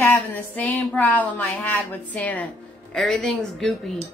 Having the same problem I had with Santa. Everything's goopy.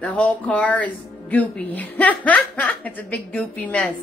The whole car is goopy. it's a big goopy mess.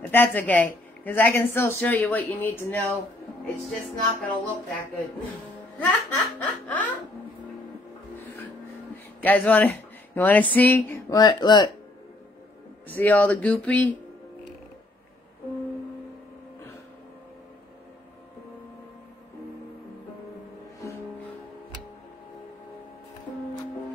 But that's okay. Because I can still show you what you need to know. It's just not going to look that good. Guys want to you want to see what look see all the goopy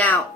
Now,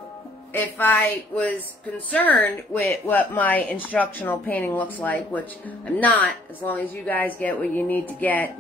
if I was concerned with what my instructional painting looks like, which I'm not, as long as you guys get what you need to get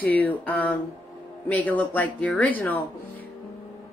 to um, make it look like the original,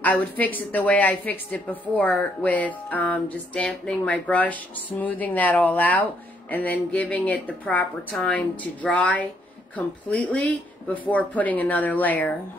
I would fix it the way I fixed it before with um, just dampening my brush, smoothing that all out, and then giving it the proper time to dry completely before putting another layer.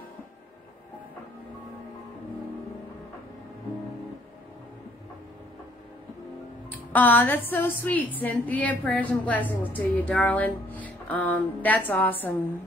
Aw, that's so sweet, Cynthia. Prayers and blessings to you, darling. Um, that's awesome.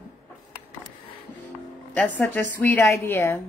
That's such a sweet idea.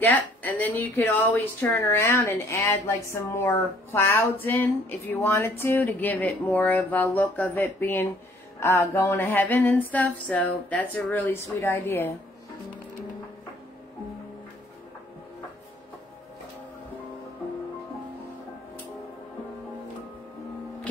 Yep, and then you could always turn around and add like some more clouds in if you wanted to, to give it more of a look of it being uh, going to heaven and stuff. So that's a really sweet idea.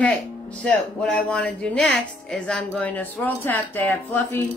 Okay, so what I want to do next is I'm going to swirl tap to add Fluffy.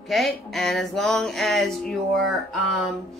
Okay, and as long as your um,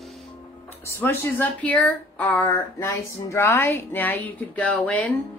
smushes up here are nice and dry, now you could go in.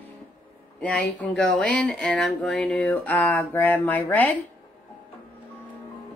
Now you can go in and I'm going to uh, grab my red.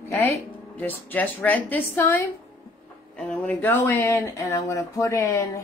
Okay, just, just red this time. And I'm going to go in and I'm going to put in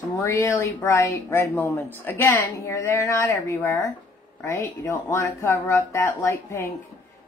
some really bright red moments. Again, here, they're not everywhere, right? You don't want to cover up that light pink.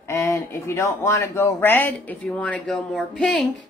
And if you don't want to go red, if you want to go more pink,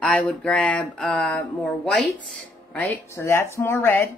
I would grab uh, more white, right? So that's more red.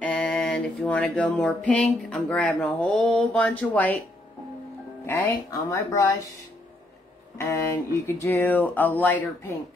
And if you want to go more pink, I'm grabbing a whole bunch of white, okay, on my brush. And you could do a lighter pink.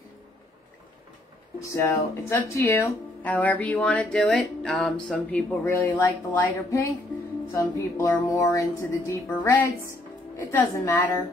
So it's up to you, however you want to do it. Um, some people really like the lighter pink. Some people are more into the deeper reds. It doesn't matter.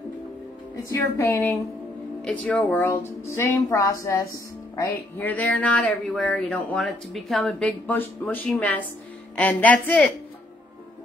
It's your painting. It's your world. Same process, right? Here, there, not everywhere. You don't want it to become a big bush, mushy mess. And that's it.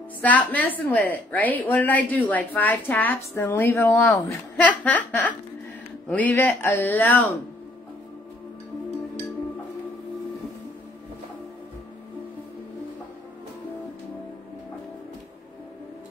Stop messing with it, right? What did I do? Like five taps? Then leave it alone. leave it alone.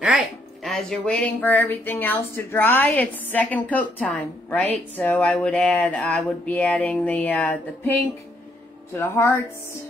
All right as you're waiting for everything else to dry, it's second coat time, right? So I would add, I would be adding the, uh, the pink to the hearts.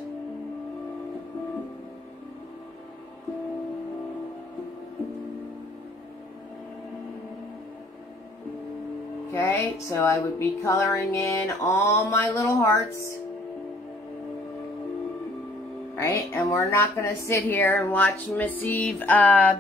Okay, so I would be coloring in all my little hearts. Right, and we're not going to sit here and watch Miss Eve, uh,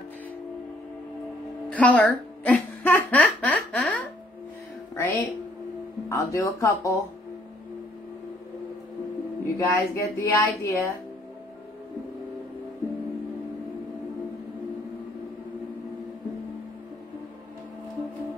color. right? I'll do a couple. You guys get the idea.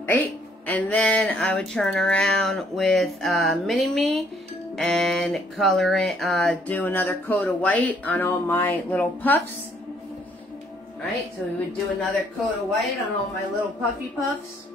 Right? And then I would turn around with uh, Mini-Me and color it, uh, do another coat of white on all my little puffs. Right, so we would do another coat of white on all my little puffy puffs.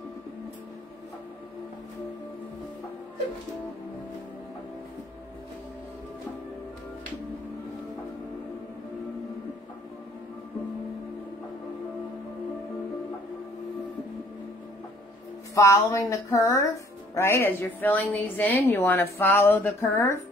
Following the curve, right, as you're filling these in, you want to follow the curve.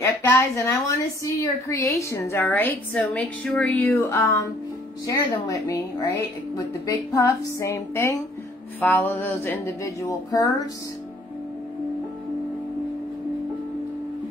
Yep, guys, and I want to see your creations, all right? So make sure you um, share them with me, right? With the big puff, same thing. Follow those individual curves.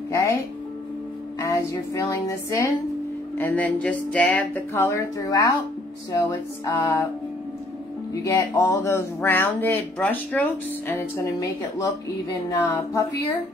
Okay? As you're filling this in, and then just dab the color throughout. So it's, uh, you get all those rounded brush strokes, and it's going to make it look even uh, puffier.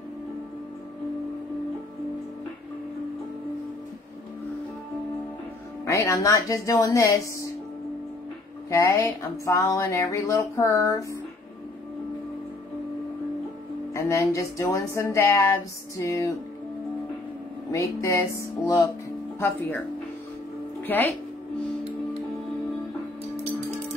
Right? I'm not just doing this, okay? I'm following every little curve. And then just doing some dabs to make this look puffier, okay?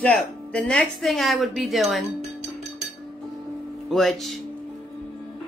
So, the next thing I would be doing, which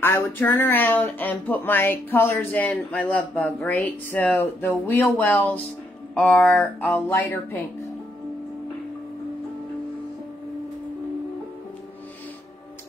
I would turn around and put my colors in my love bug, right? So the wheel wells are a lighter pink.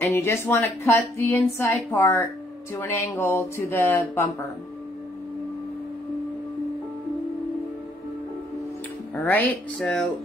And you just want to cut the inside part to an angle to the bumper. Alright, so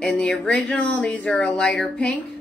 in the original, these are a lighter pink.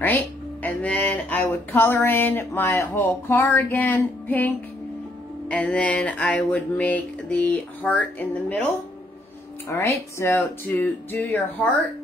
Right? And then I would color in my whole car again, pink. And then I would make the heart in the middle. All right, so to do your heart,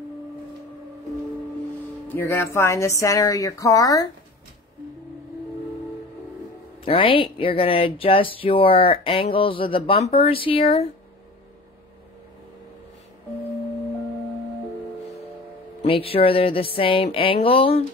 you're to find the center of your car. All right, you're to adjust your angles of the bumpers here. Make sure they're the same angle.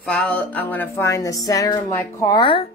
Follow, I'm going to find the center of my car.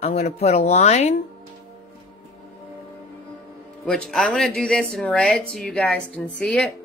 I'm going to put a line. Which I'm going to do this in red so you guys can see it.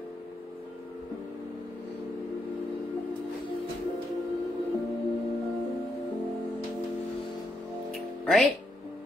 Right?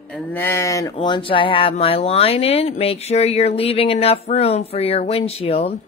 And then once I have my line in, make sure you're leaving enough room for your windshield.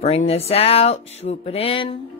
Bring this out, swoop it in.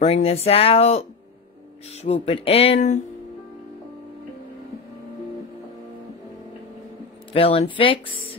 Bring this out, swoop it in. Fill and fix.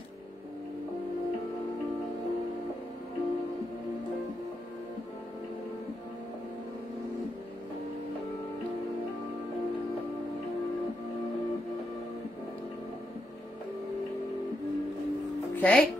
Okay.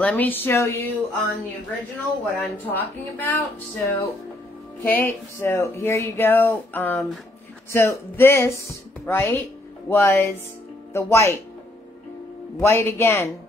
Let me show you on the original what I'm talking about. So, okay, so here you go. Um, so this, right, was the white. White again,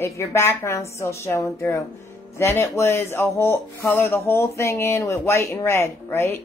if your background's still showing through. Then it was a whole, color the whole thing in with white and red, right?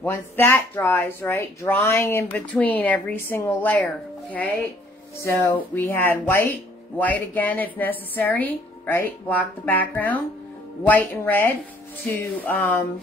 Once that dries, right, drying in between every single layer, okay? So we had white, white again if necessary, right? Block the background. White and red to um,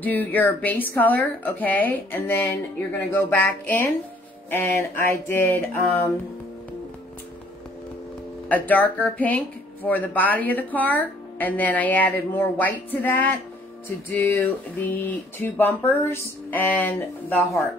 do your base color, okay? And then you're to go back in and I did um, a darker pink for the body of the car and then I added more white to that to do the two bumpers and the heart.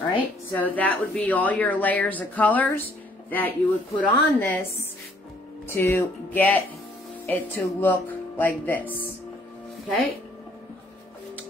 All right, so that would be all your layers of colors that you would put on this to get it to look like this. Okay?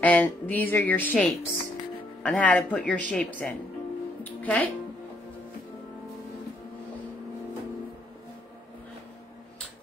And these are your shapes on how to put your shapes in. Okay?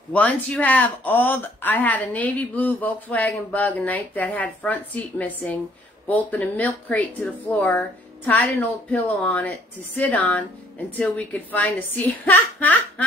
Once you have all, the, I had a navy blue Volkswagen Bug a night that had front seat missing, bolted a milk crate to the floor, tied an old pillow on it to sit on until we could find a seat.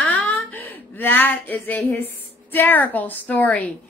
that is a hysterical story.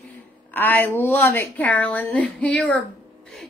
I love it, Carolyn. You were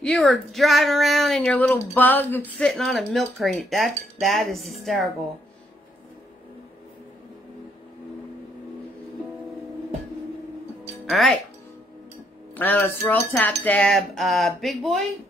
you were driving around in your little bug sitting on a milk crate. That that is hysterical. All right. I'm going to swirl tap dab uh, Big Boy.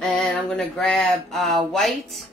And I'm going to grab uh, white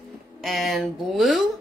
and blue.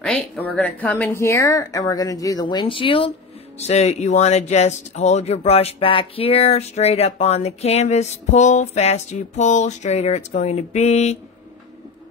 Right? And we're going to come in here and we're going to do the windshield. So you want to just hold your brush back here, straight up on the canvas, pull, faster you pull, straighter it's going to be.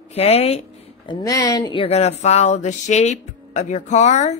Okay? And then you're going to follow the shape of your car.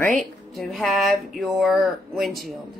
Right? To have your windshield.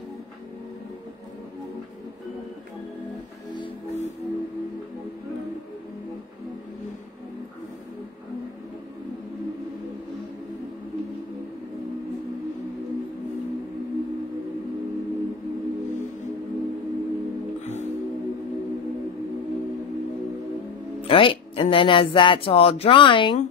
All right, and then as that's all drying,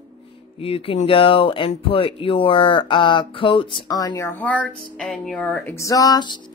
you can go and put your uh, coats on your hearts and your exhaust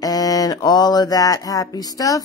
and all of that happy stuff.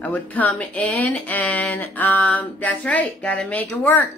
I would come in and, um, that's right, gotta make it work.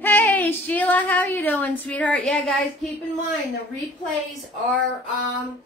Hey, Sheila, how you doing, sweetheart? Yeah, guys, keep in mind, the replays are, um,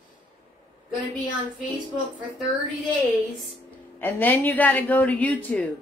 gonna be on Facebook for 30 days and then you got to go to YouTube.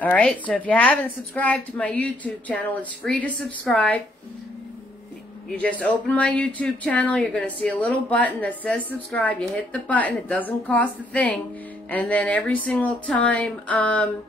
All right, so if you haven't subscribed to my YouTube channel, it's free to subscribe. You just open my YouTube channel, you're going to see a little button that says subscribe. You hit the button, it doesn't cost a thing. And then every single time um,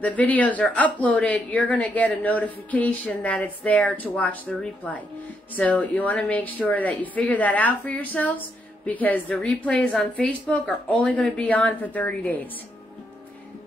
the videos are uploaded, you're going to get a notification that it's there to watch the replay. So you want to make sure that you figure that out for yourselves because the replays on Facebook are only going to be on for 30 days.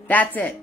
That's it.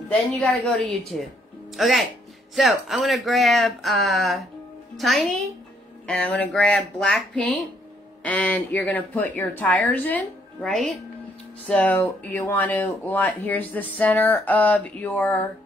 Then you got to go to YouTube. Okay, so I'm going to grab uh, Tiny, and I'm going to grab black paint, and you're going to put your tires in, right? So you want to, here's the center of your,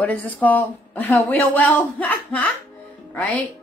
what is this called? Wheel well, right?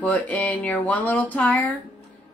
Put in your one little tire.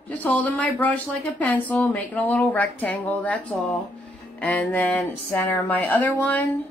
Just holding my brush like a pencil, making a little rectangle, that's all. And then center my other one.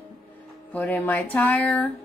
Put in my tire.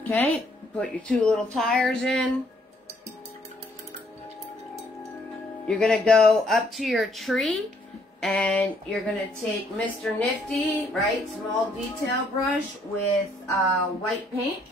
Okay, put your two little tires in. You're going to go up to your tree and you're going to take Mr. Nifty, right, small detail brush with uh, white paint.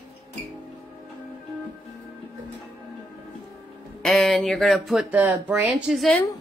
And you're going to put the branches in.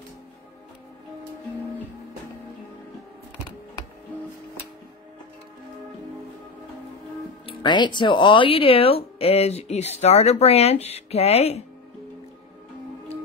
Right, so all you do is you start a branch, okay?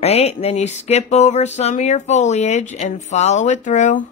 Right, and then you skip over some of your foliage and follow it through.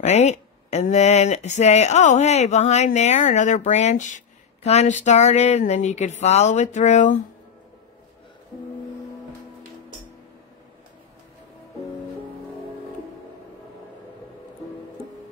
Right, and then say, oh, hey, behind there, another branch kind of started, and then you could follow it through.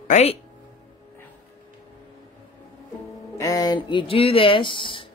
Right? And you do this,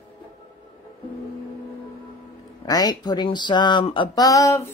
right? Putting some above,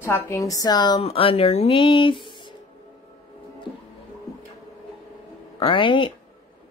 tucking some underneath, right?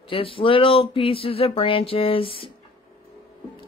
Just little pieces of branches,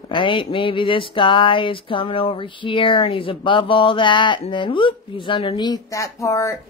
right? Maybe this guy is coming over here and he's above all that and then whoop, he's underneath that part.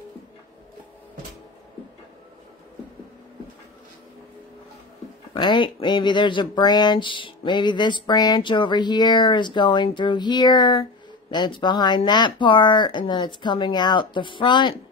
Right? Maybe there's a branch, maybe this branch over here is going through here, then it's behind that part, and then it's coming out the front.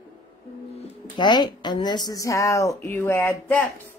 Okay, and this is how you add depth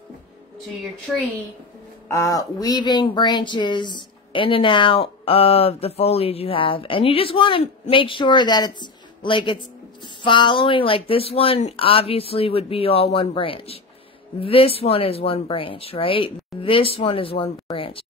to your tree, uh, weaving branches in and out of the foliage you have. And you just want to make sure that it's like it's following, like this one obviously would be all one branch. This one is one branch, right? This one is one branch.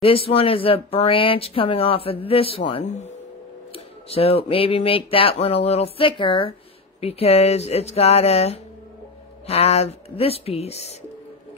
This one is a branch coming off of this one. So maybe make that one a little thicker because it's got to have this piece,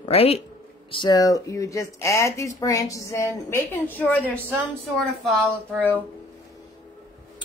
right? So you would just add these branches in, making sure there's some sort of follow through.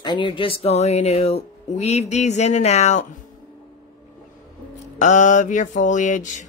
And you're just going to weave these in and out of your foliage.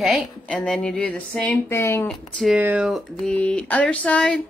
Okay, and then you do the same thing to the other side.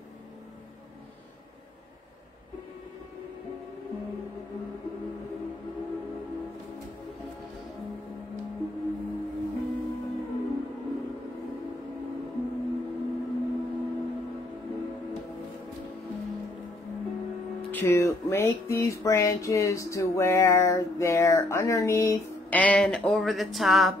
Branches to where they're underneath and over the top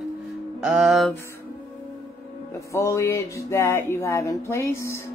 of the foliage that you have in place.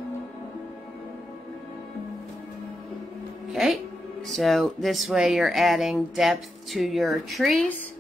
Okay, so this way you're adding depth to your trees.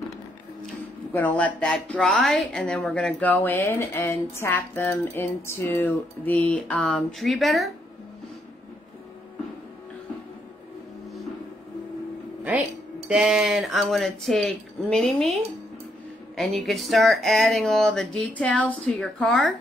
We're going to let that dry and then we're going to go in and tap them into the um, tree bedder. Right? Then I'm going to take Mini-Me and you can start adding all the details to your car.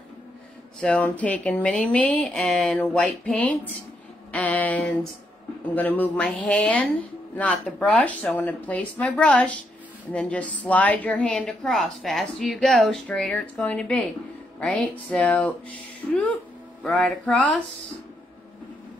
So I'm taking Mini-Me and white paint and I'm going to move my hand, not the brush. So I'm going to place my brush and then just slide your hand across. Faster you go, straighter it's going to be. Right? So, shoot, right across.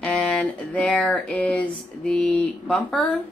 And there is the bumper.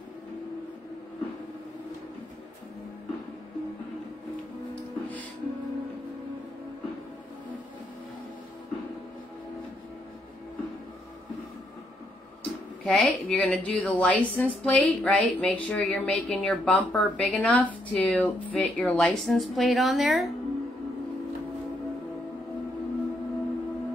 Okay, if you're going to do the license plate, right, make sure you're making your bumper big enough to fit your license plate on there.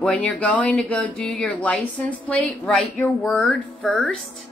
When you're going to go do your license plate, write your word first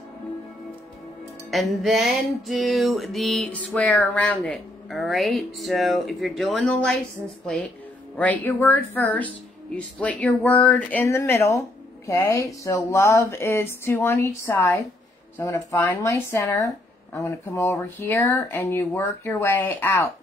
and then do the square around it. All right. So if you're doing the license plate, write your word first. You split your word in the middle. Okay. So love is two on each side. So I'm going to find my center. I'm going to come over here and you work your way out.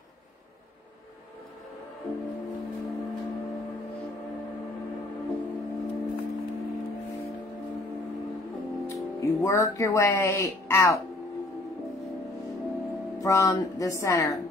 You work your way out from the center.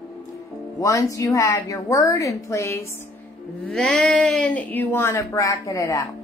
Once you have your word in place, then you want to bracket it out.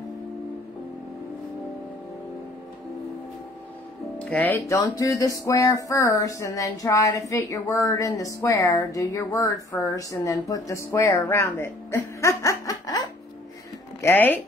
Okay, don't do the square first and then try to fit your word in the square. Do your word first and then put the square around it. okay,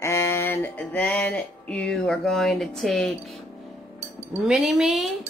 and then you are going to take Mini-Me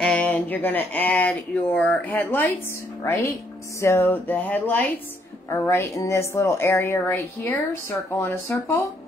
and you're going to add your headlights, right? So the headlights are right in this little area right here, circle in a circle.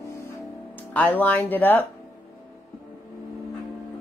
I lined it up.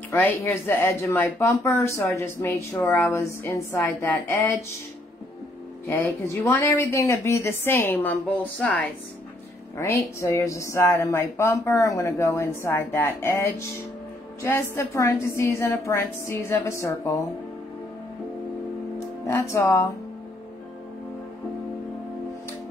Right, here's the edge of my bumper, so I just made sure I was inside that edge. Okay, because you want everything to be the same on both sides. Alright, so here's the side of my bumper. I'm going to go inside that edge. Just the parentheses and a parentheses of a circle. That's all.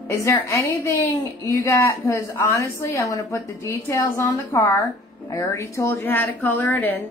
Is there anything you got, because honestly, I'm going to put the details on the car. I already told you how to color it in.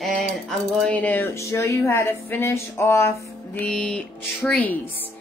And I'm going to show you how to finish off the trees.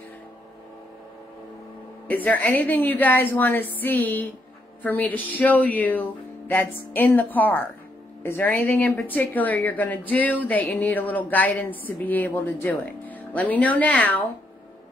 Is there anything you guys want to see for me to show you that's in the car? Is there anything in particular you're going to do that you need a little guidance to be able to do it? Let me know now,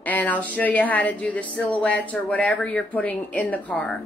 and I'll show you how to do the silhouettes or whatever you're putting in the car.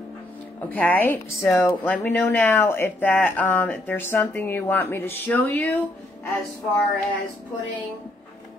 Okay, so let me know now if that um, if there's something you want me to show you as far as putting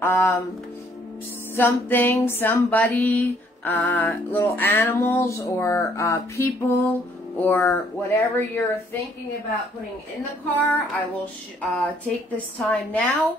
um, something, somebody, uh, little animals or uh, people or whatever you're thinking about putting in the car, I will uh, take this time now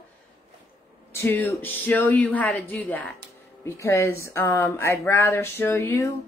to show you how to do that. Because um, I'd rather show you,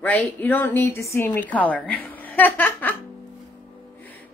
right? You don't need to see me color.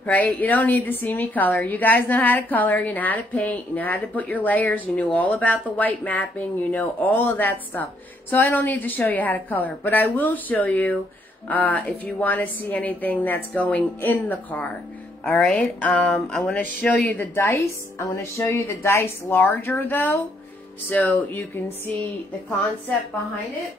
right? You don't need to see me color. You guys know how to color. You know how to paint. You know how to put your layers. You know all about the white mapping. You know all of that stuff. So I don't need to show you how to color. But I will show you uh, if you want to see anything that's going in the car. All right, um, I'm going to show you the dice. I'm going to show you the dice larger though, so you can see the concept behind it.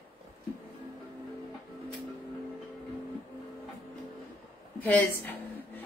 Because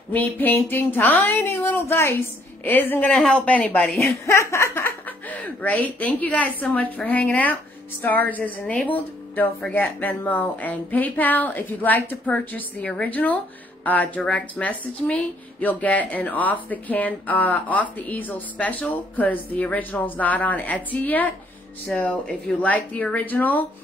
me painting tiny little dice isn't going to help anybody. right? Thank you guys so much for hanging out. Stars is enabled. Don't forget Venmo and PayPal. If you'd like to purchase the original, uh, direct message me. You'll get an off the can uh, off the easel special because the original's not on Etsy yet. So if you like the original,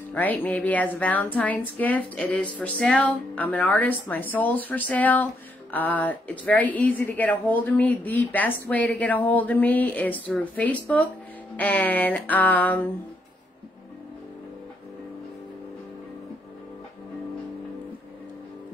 right, maybe as a Valentine's gift, it is for sale. I'm an artist. My soul's for sale. Uh, it's very easy to get a hold of me. The best way to get a hold of me is through Facebook. And um,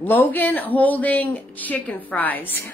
Logan holding chicken fries.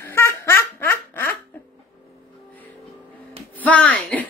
Fine.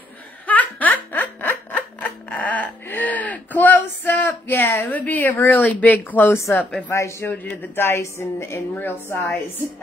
close up. Yeah, it would be a really big close up if I showed you the dice in, in real size.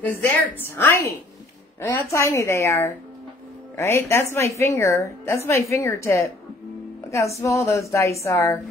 Because they're tiny. Look how tiny they are. Right? That's my finger. That's my fingertip. Look how small those dice are.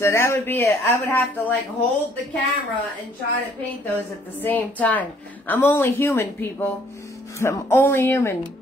So that would be it. I would have to like hold the camera and try to paint those at the same time. I'm only human, people. I'm only human.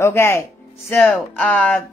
Okay, so, uh,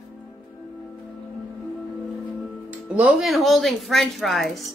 Logan holding french fries,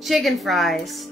chicken fries.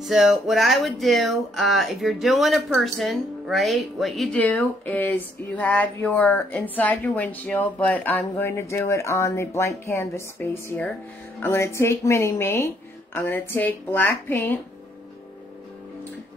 So what I would do, uh, if you're doing a person, right, what you do is you have your, inside your windshield, but I'm going to do it on the blank canvas space here. I'm going to take Mini-Me. I'm going to take black paint.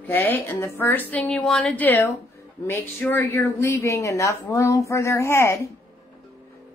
Okay, and the first thing you want to do, make sure you're leaving enough room for their head.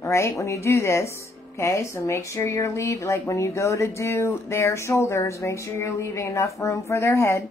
All right, when you do this. Okay, so make sure you're leaving, like when you go to do their shoulders, make sure you're leaving enough room for their head.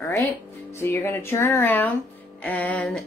All right, so you're going to turn around and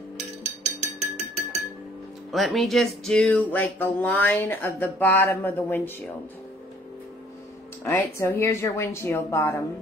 let me just do like the line of the bottom of the windshield. All right, so here's your windshield bottom.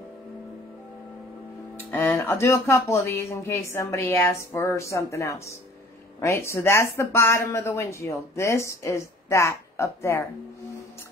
And I'll do a couple of these in case somebody asks for something else. Right, so that's the bottom of the windshield. This is that up there.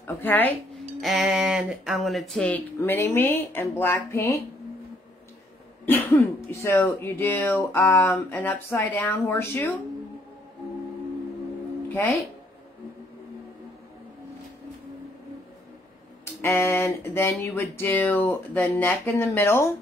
Okay? And I'm going to take Mini-Me and black paint. so you do um, an upside down horseshoe. Okay? And then you would do the neck in the middle.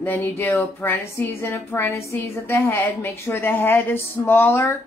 Then you do a parentheses and a parentheses of the head. Make sure the head is smaller.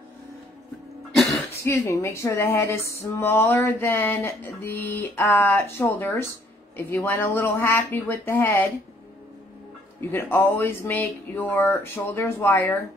Excuse me. Make sure the head is smaller than the uh, shoulders. If you went a little happy with the head, you can always make your shoulders wider.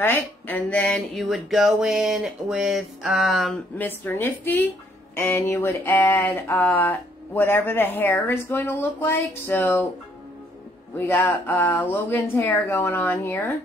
Okay, and then you would go in with um, Mr. Nifty and you would add uh, whatever the hair is going to look like. So we got uh, Logan's hair going on here.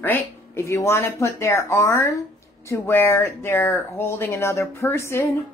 Right? If you want to put their arm to where they're holding another person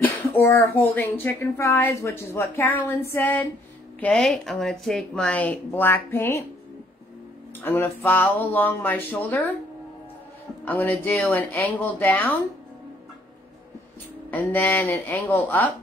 or holding chicken fries, which is what Carolyn said. Okay, I'm going to take my black paint. I'm going to follow along my shoulder. I'm going to do an angle down and then an angle up.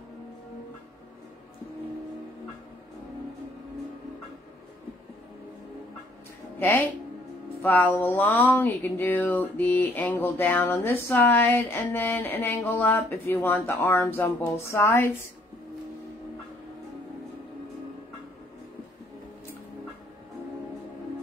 Okay, follow along. You can do the angle down on this side and then an angle up if you want the arms on both sides.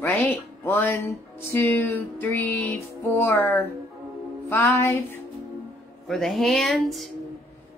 Right? One, two, three, four, five. For the hand,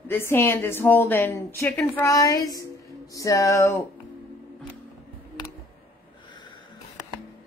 this hand is holding chicken fries. So,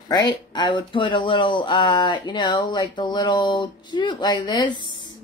right, I would put a little, uh, you know, like the little, like this.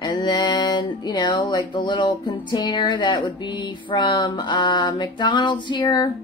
And then, you know, like the little container that would be from uh, McDonald's here.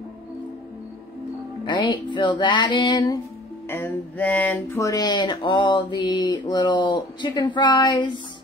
Right, fill that in and then put in all the little chicken fries.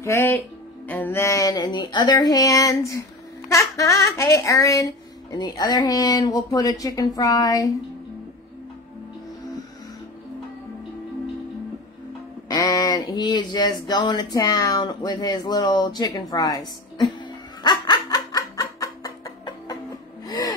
Okay, and then in the other hand, hey Erin, in the other hand we'll put a chicken fry. And he is just going to town with his little chicken fries.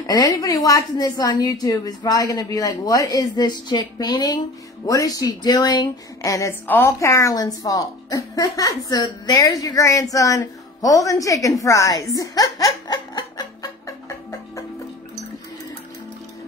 And anybody watching this on YouTube is probably going to be like, what is this chick painting? What is she doing? And it's all Carolyn's fault. so there's your grandson holding chicken fries.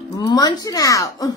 Munching out.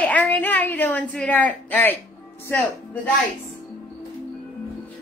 right, Erin, how you doing, sweetheart? All right, so the dice.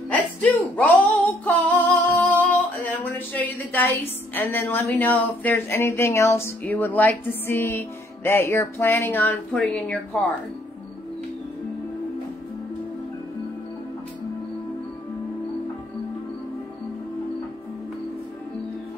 Let's do roll call, and then I'm going to show you the dice, and then let me know if there's anything else you would like to see that you're planning on putting in your card.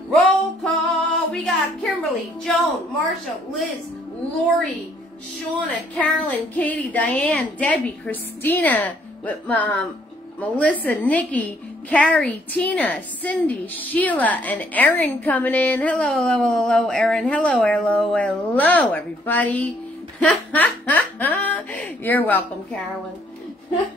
Roll call. We got Kimberly, Joan, Marsha, Liz, Lori, Shauna, Carolyn, Katie, Diane, Debbie, Christina, with um, Melissa, Nikki, Carrie, Tina, Cindy, Sheila, and Erin coming in. Hello, hello, hello, Erin. Hello, hello, hello, everybody. You're welcome, Carolyn. oh,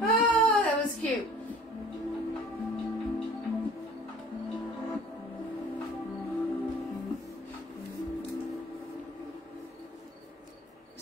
that was cute.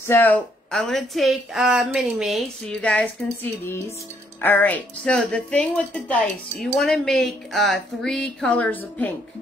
So, I'm going to take uh, Mini-Me so you guys can see these. Alright, so the thing with the dice, you want to make uh, three colors of pink.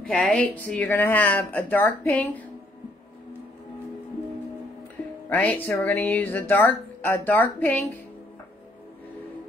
Okay, so you're going to have a dark pink. Right, so we're going to use a dark, a dark pink.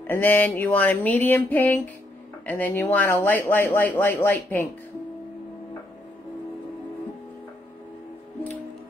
And then you want a medium pink. And then you want a light, light, light, light, light pink.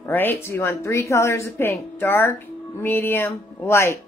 Right, so you want three colors of pink. Dark, medium, light.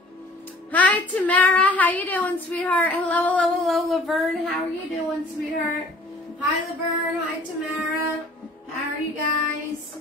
Hi, Tamara. How you doing, sweetheart? Hello, hello, hello, Laverne. How are you doing, sweetheart? Hi, Laverne. Hi, Tamara. How are you guys?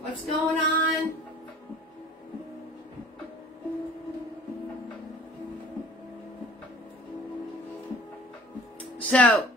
What's going on? So,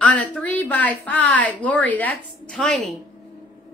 on a three by five, Lori, that's tiny.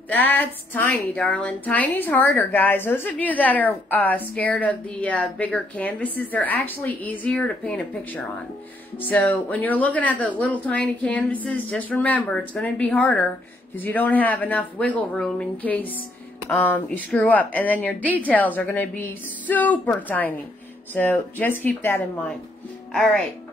That's tiny, darling. Tiny's harder, guys. Those of you that are uh, scared of the uh, bigger canvases, they're actually easier to paint a picture on. So when you're looking at those little tiny canvases, just remember it's going to be harder because you don't have enough wiggle room in case um, you screw up. And then your details are going to be super tiny. So just keep that in mind. All right.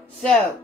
So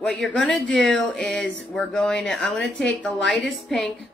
what you're going to do is we're going to, I'm going to take the lightest pink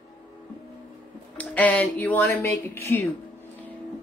and you want to make a cube.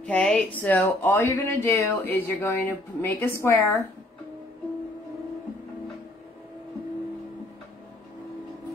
Okay, so all you're going to do is you're going to make a square.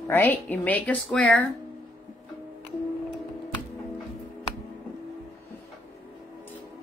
Right? You make a square.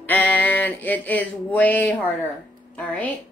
And it is way harder. Alright?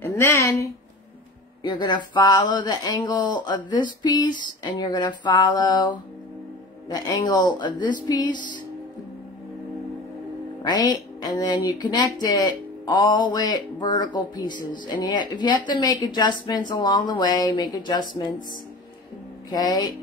And then you're going to follow the angle of this piece and you're going to follow the angle of this piece, right? And then you connect it all with vertical pieces. And you have, if you have to make adjustments along the way, make adjustments, okay?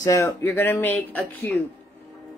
So you're going to make a cube.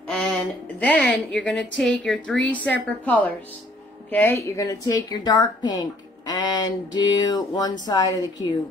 And then you're going to take your three separate colors. Okay, you're going to take your dark pink and do one side of the cube.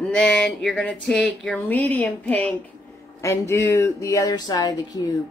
And then you're going to take your medium pink and do the other side of the cube.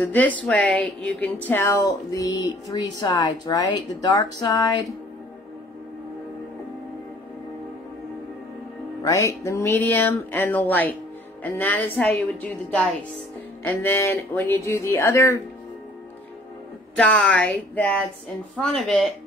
So this way you can tell the three sides, right? The dark side, right? The medium and the light. And that is how you would do the dice. And then when you do the other die that's in front of it,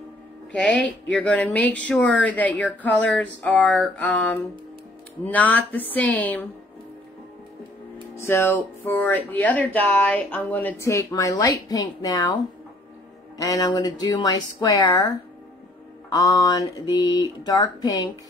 okay, you're going to make sure that your colors are um, not the same so for the other die, I'm going to take my light pink now, and I'm going to do my square on the dark pink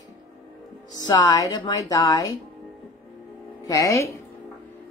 side of my die. Okay.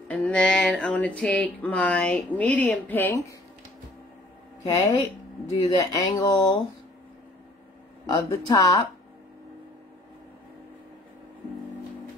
And then I'm going to take my medium pink. Okay. Do the angle of the top.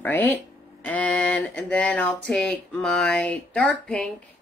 Right and, then I'll take my dark pink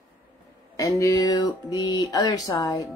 and do the other side.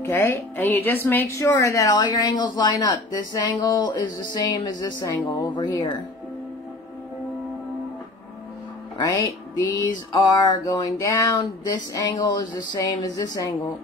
Okay, and you just make sure that all your angles line up. This angle is the same as this angle over here. right? These are going down. This angle is the same as this angle.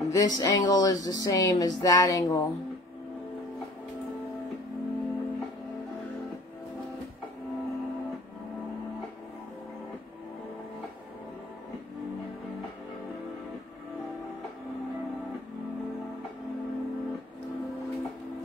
This angle is the same as that angle.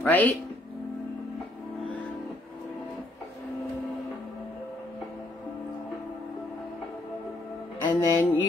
Right?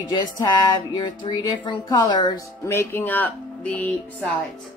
You just have your three different colors making up the sides.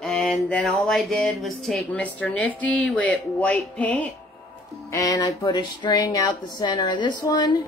And then all I did was take Mr. Nifty with white paint and I put a string out the center of this one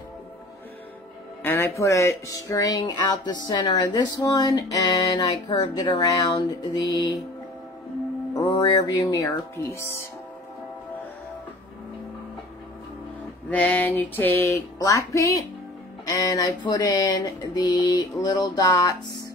and I put a string out the center of this one and I curved it around the rear view mirror piece. Then you take black paint and I put in the little dots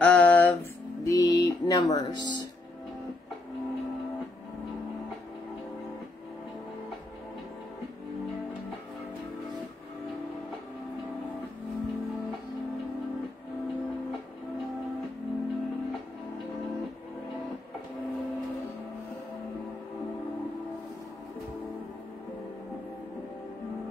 of the numbers.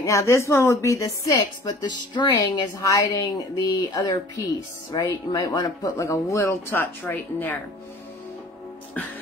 Right? Now this one would be the six, but the string is hiding the other piece, right? You might want to put like a little touch right in there.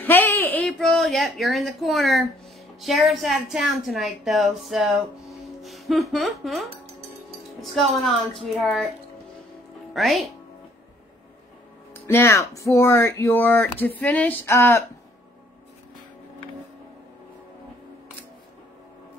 Hey, April. Yep, you're in the corner. Sheriff's out of town tonight, though, so... What's going on, sweetheart? Right? Now, for your... To finish up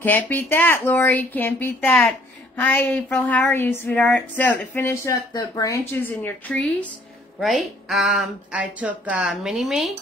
Can't beat that, Lori. Can't beat that. Hi, April. How are you, sweetheart? So, to finish up the branches in your trees, right, um, I took uh, Mini-Me.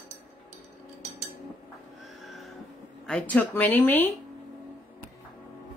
I took Mini-Me.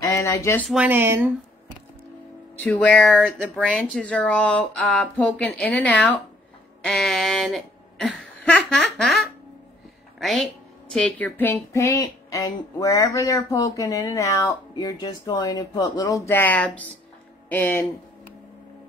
And I just went in to where the branches are all uh, poking in and out. And, right, take your pink paint and wherever they're poking in and out, you're just going to put little dabs in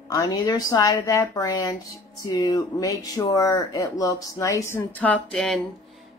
on either side of that branch to make sure it looks nice and tucked in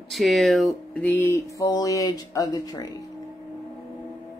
to the foliage of the tree.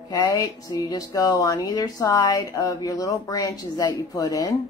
Okay, so you just go on either side of your little branches that you put in.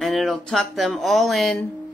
And it'll tuck them all in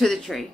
to the tree.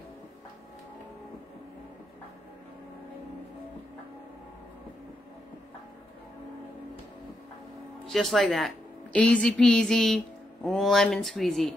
Just like that. Easy peasy, lemon squeezy.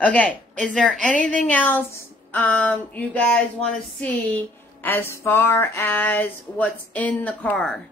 Okay, is there anything else um, you guys want to see as far as what's in the car?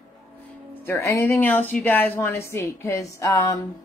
Is there anything else you guys want to see? Because, um,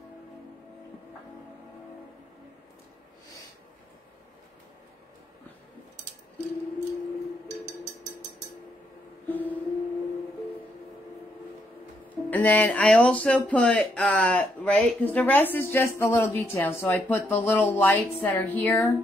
And then I also put, uh, right, because the rest is just the little details. So I put the little lights that are here.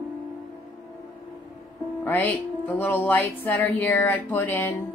Right? The little lights that are here I put in.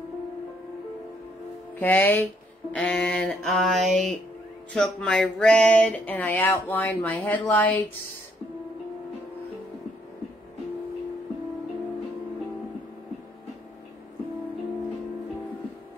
Okay? And I took my red and I outlined my headlights.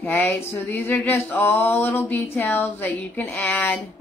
Okay, so these are just all little details that you can add.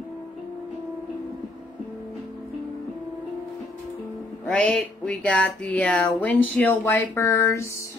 Right, we got the uh, windshield wipers.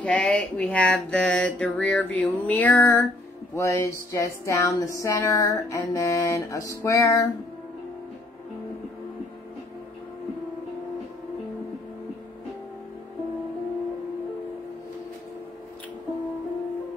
Okay, we have the, the rear view mirror was just down the center and then a square.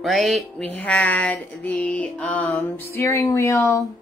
right? We had the um, steering wheel.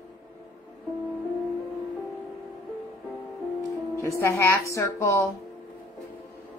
Just a half circle.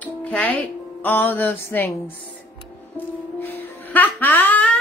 Okay? All those things. Ha ha!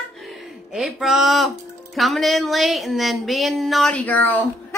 April! Coming in late and then being naughty girl.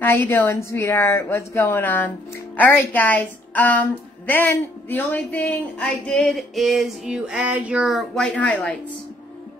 How you doing, sweetheart? What's going on? All right, guys. Um, then the only thing I did is you add your white highlights,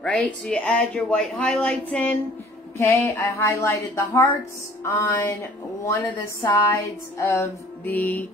right? So you add your white highlights in. Okay, I highlighted the hearts on one of the sides of the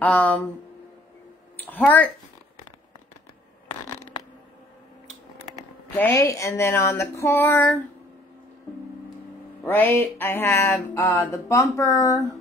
um, heart. Okay, and then on the car, right, I have uh, the bumper.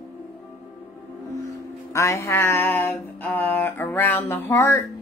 I have uh, around the heart.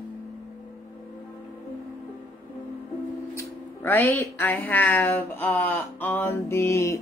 Right, I have uh, on the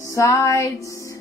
sides.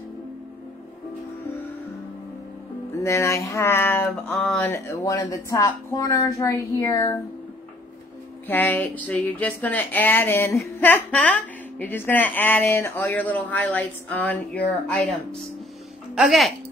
And then I have on one of the top corners right here. Okay, so you're just going to add in, you're just going to add in all your little highlights on your items. Okay,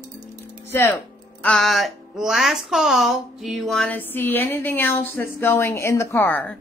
so, uh, last call, do you want to see anything else that's going in the car?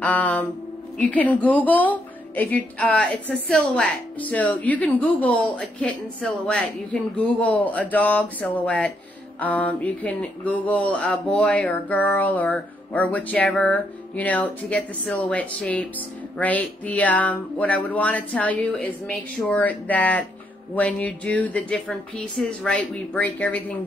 Um, you can Google, if you, uh, it's a silhouette. So you can Google a kitten silhouette. You can Google a dog silhouette. Um, you can Google a boy or a girl or or whichever, you know, to get the silhouette shapes, right? The, um, what I would want to tell you is make sure that when you do the different pieces, right, we break everything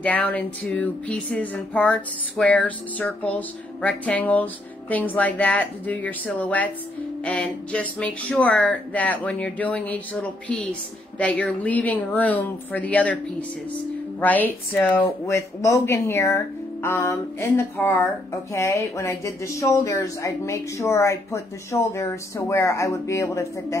down into pieces and parts, squares, circles, rectangles, things like that to do your silhouettes. And just make sure that when you're doing each little piece, that you're leaving room for the other pieces, right? So with Logan here, um, in the car, okay, when I did the shoulders, I'd make sure I put the shoulders to where I would be able to fit the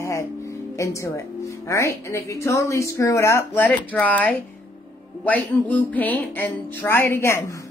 head into it. All right, and if you totally screw it up, let it dry, white and blue paint, and try it again.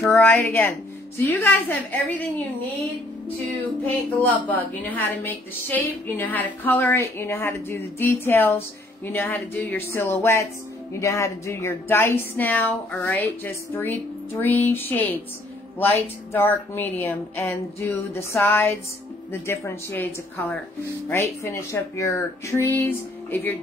try it again. So you guys have everything you need to paint the love bug. You know how to make the shape, you know how to color it, you know how to do the details, you know how to do your silhouettes, you know how to do your dice now, all right? Just three, three shades, light, dark, medium, and do the sides, the different shades of color, right? Finish up your trees. If you're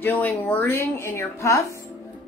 doing wording in your puff,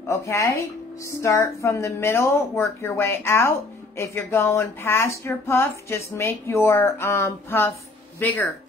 okay, start from the middle, work your way out. If you're going past your puff, just make your um, puff bigger,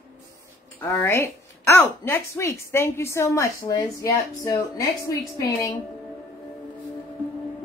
all right? Oh, next week's. Thank you so much, Liz. Yep, so next week's painting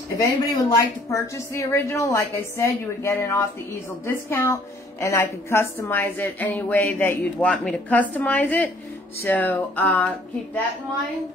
if anybody would like to purchase the original, like I said, you would get an off the easel discount and I could customize it any way that you'd want me to customize it. So uh, keep that in mind.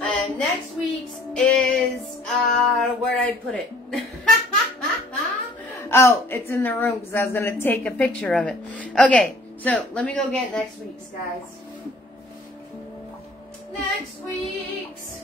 And next week's is, uh, where did I put it? oh, it's in the room because I was going to take a picture of it. Okay, so let me go get next week's, guys. Next week's.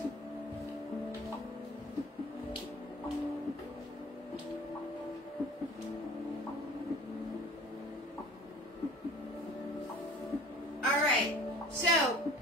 So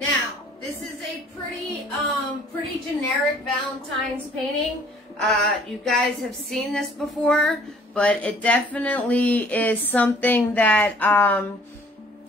now this is a pretty um, pretty generic Valentine's painting. Uh, you guys have seen this before, but it definitely is something that um,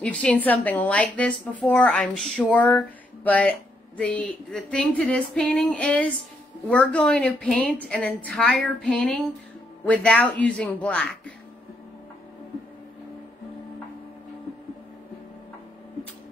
you've seen something like this before, I'm sure. But the the thing to this painting is we're going to paint an entire painting without using black.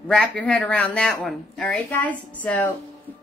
Wrap your head around that one. All right, guys? So,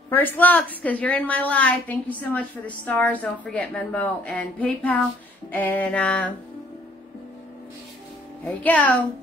first looks, because you're in my live. Thank you so much for the stars. Don't forget Venmo and PayPal. And, uh, there you go.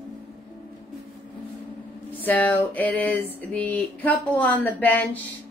So, it is the couple on the bench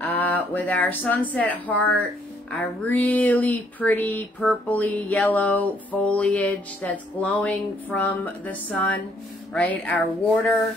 uh, with our sunset heart, our really pretty purpley yellow foliage that's glowing from the sun, right? Our water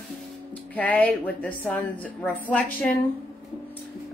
okay, with the sun's reflection.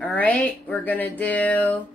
All right, we're going to do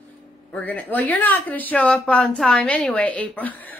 we're gonna, well, you're not gonna show up on time anyway, April.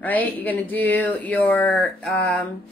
right? You're gonna do your, um,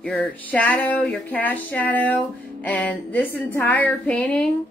your shadow, your cast shadow, and this entire painting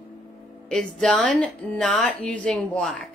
is done not using black.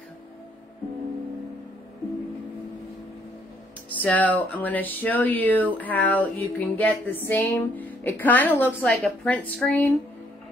So I'm going to show you how you can get the same, it kind of looks like a print screen,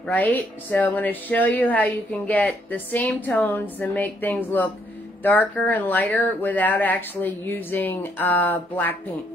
right? So I'm going to show you how you can get the same tones to make things look darker and lighter without actually using uh, black paint.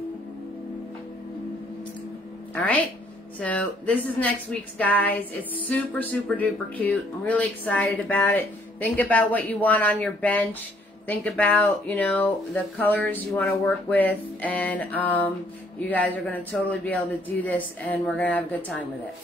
Alright, so this is next week's guys. It's super, super duper cute. I'm really excited about it. Think about what you want on your bench. Think about, you know, the colors you want to work with. And um, you guys are going to totally be able to do this. And we're going to have a good time with it.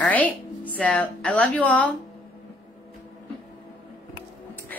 Alright, so I love you all.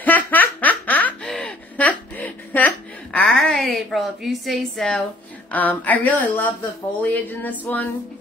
Alright, April, if you say so. Um, I really love the foliage in this one.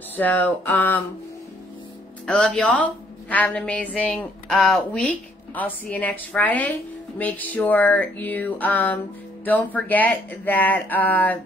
So, um, I love you all. Have an amazing uh, week. I'll see you next Friday. Make sure you um, don't forget that uh,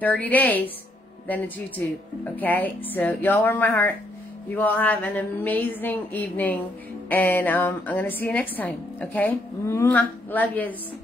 30 days, then it's YouTube. Okay? So, y'all are my heart. You all have an amazing evening. And um, I'm going to see you next time. Okay? Mwah. Love yous.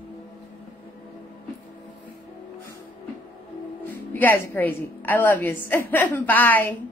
You guys are crazy. I love yous. Bye.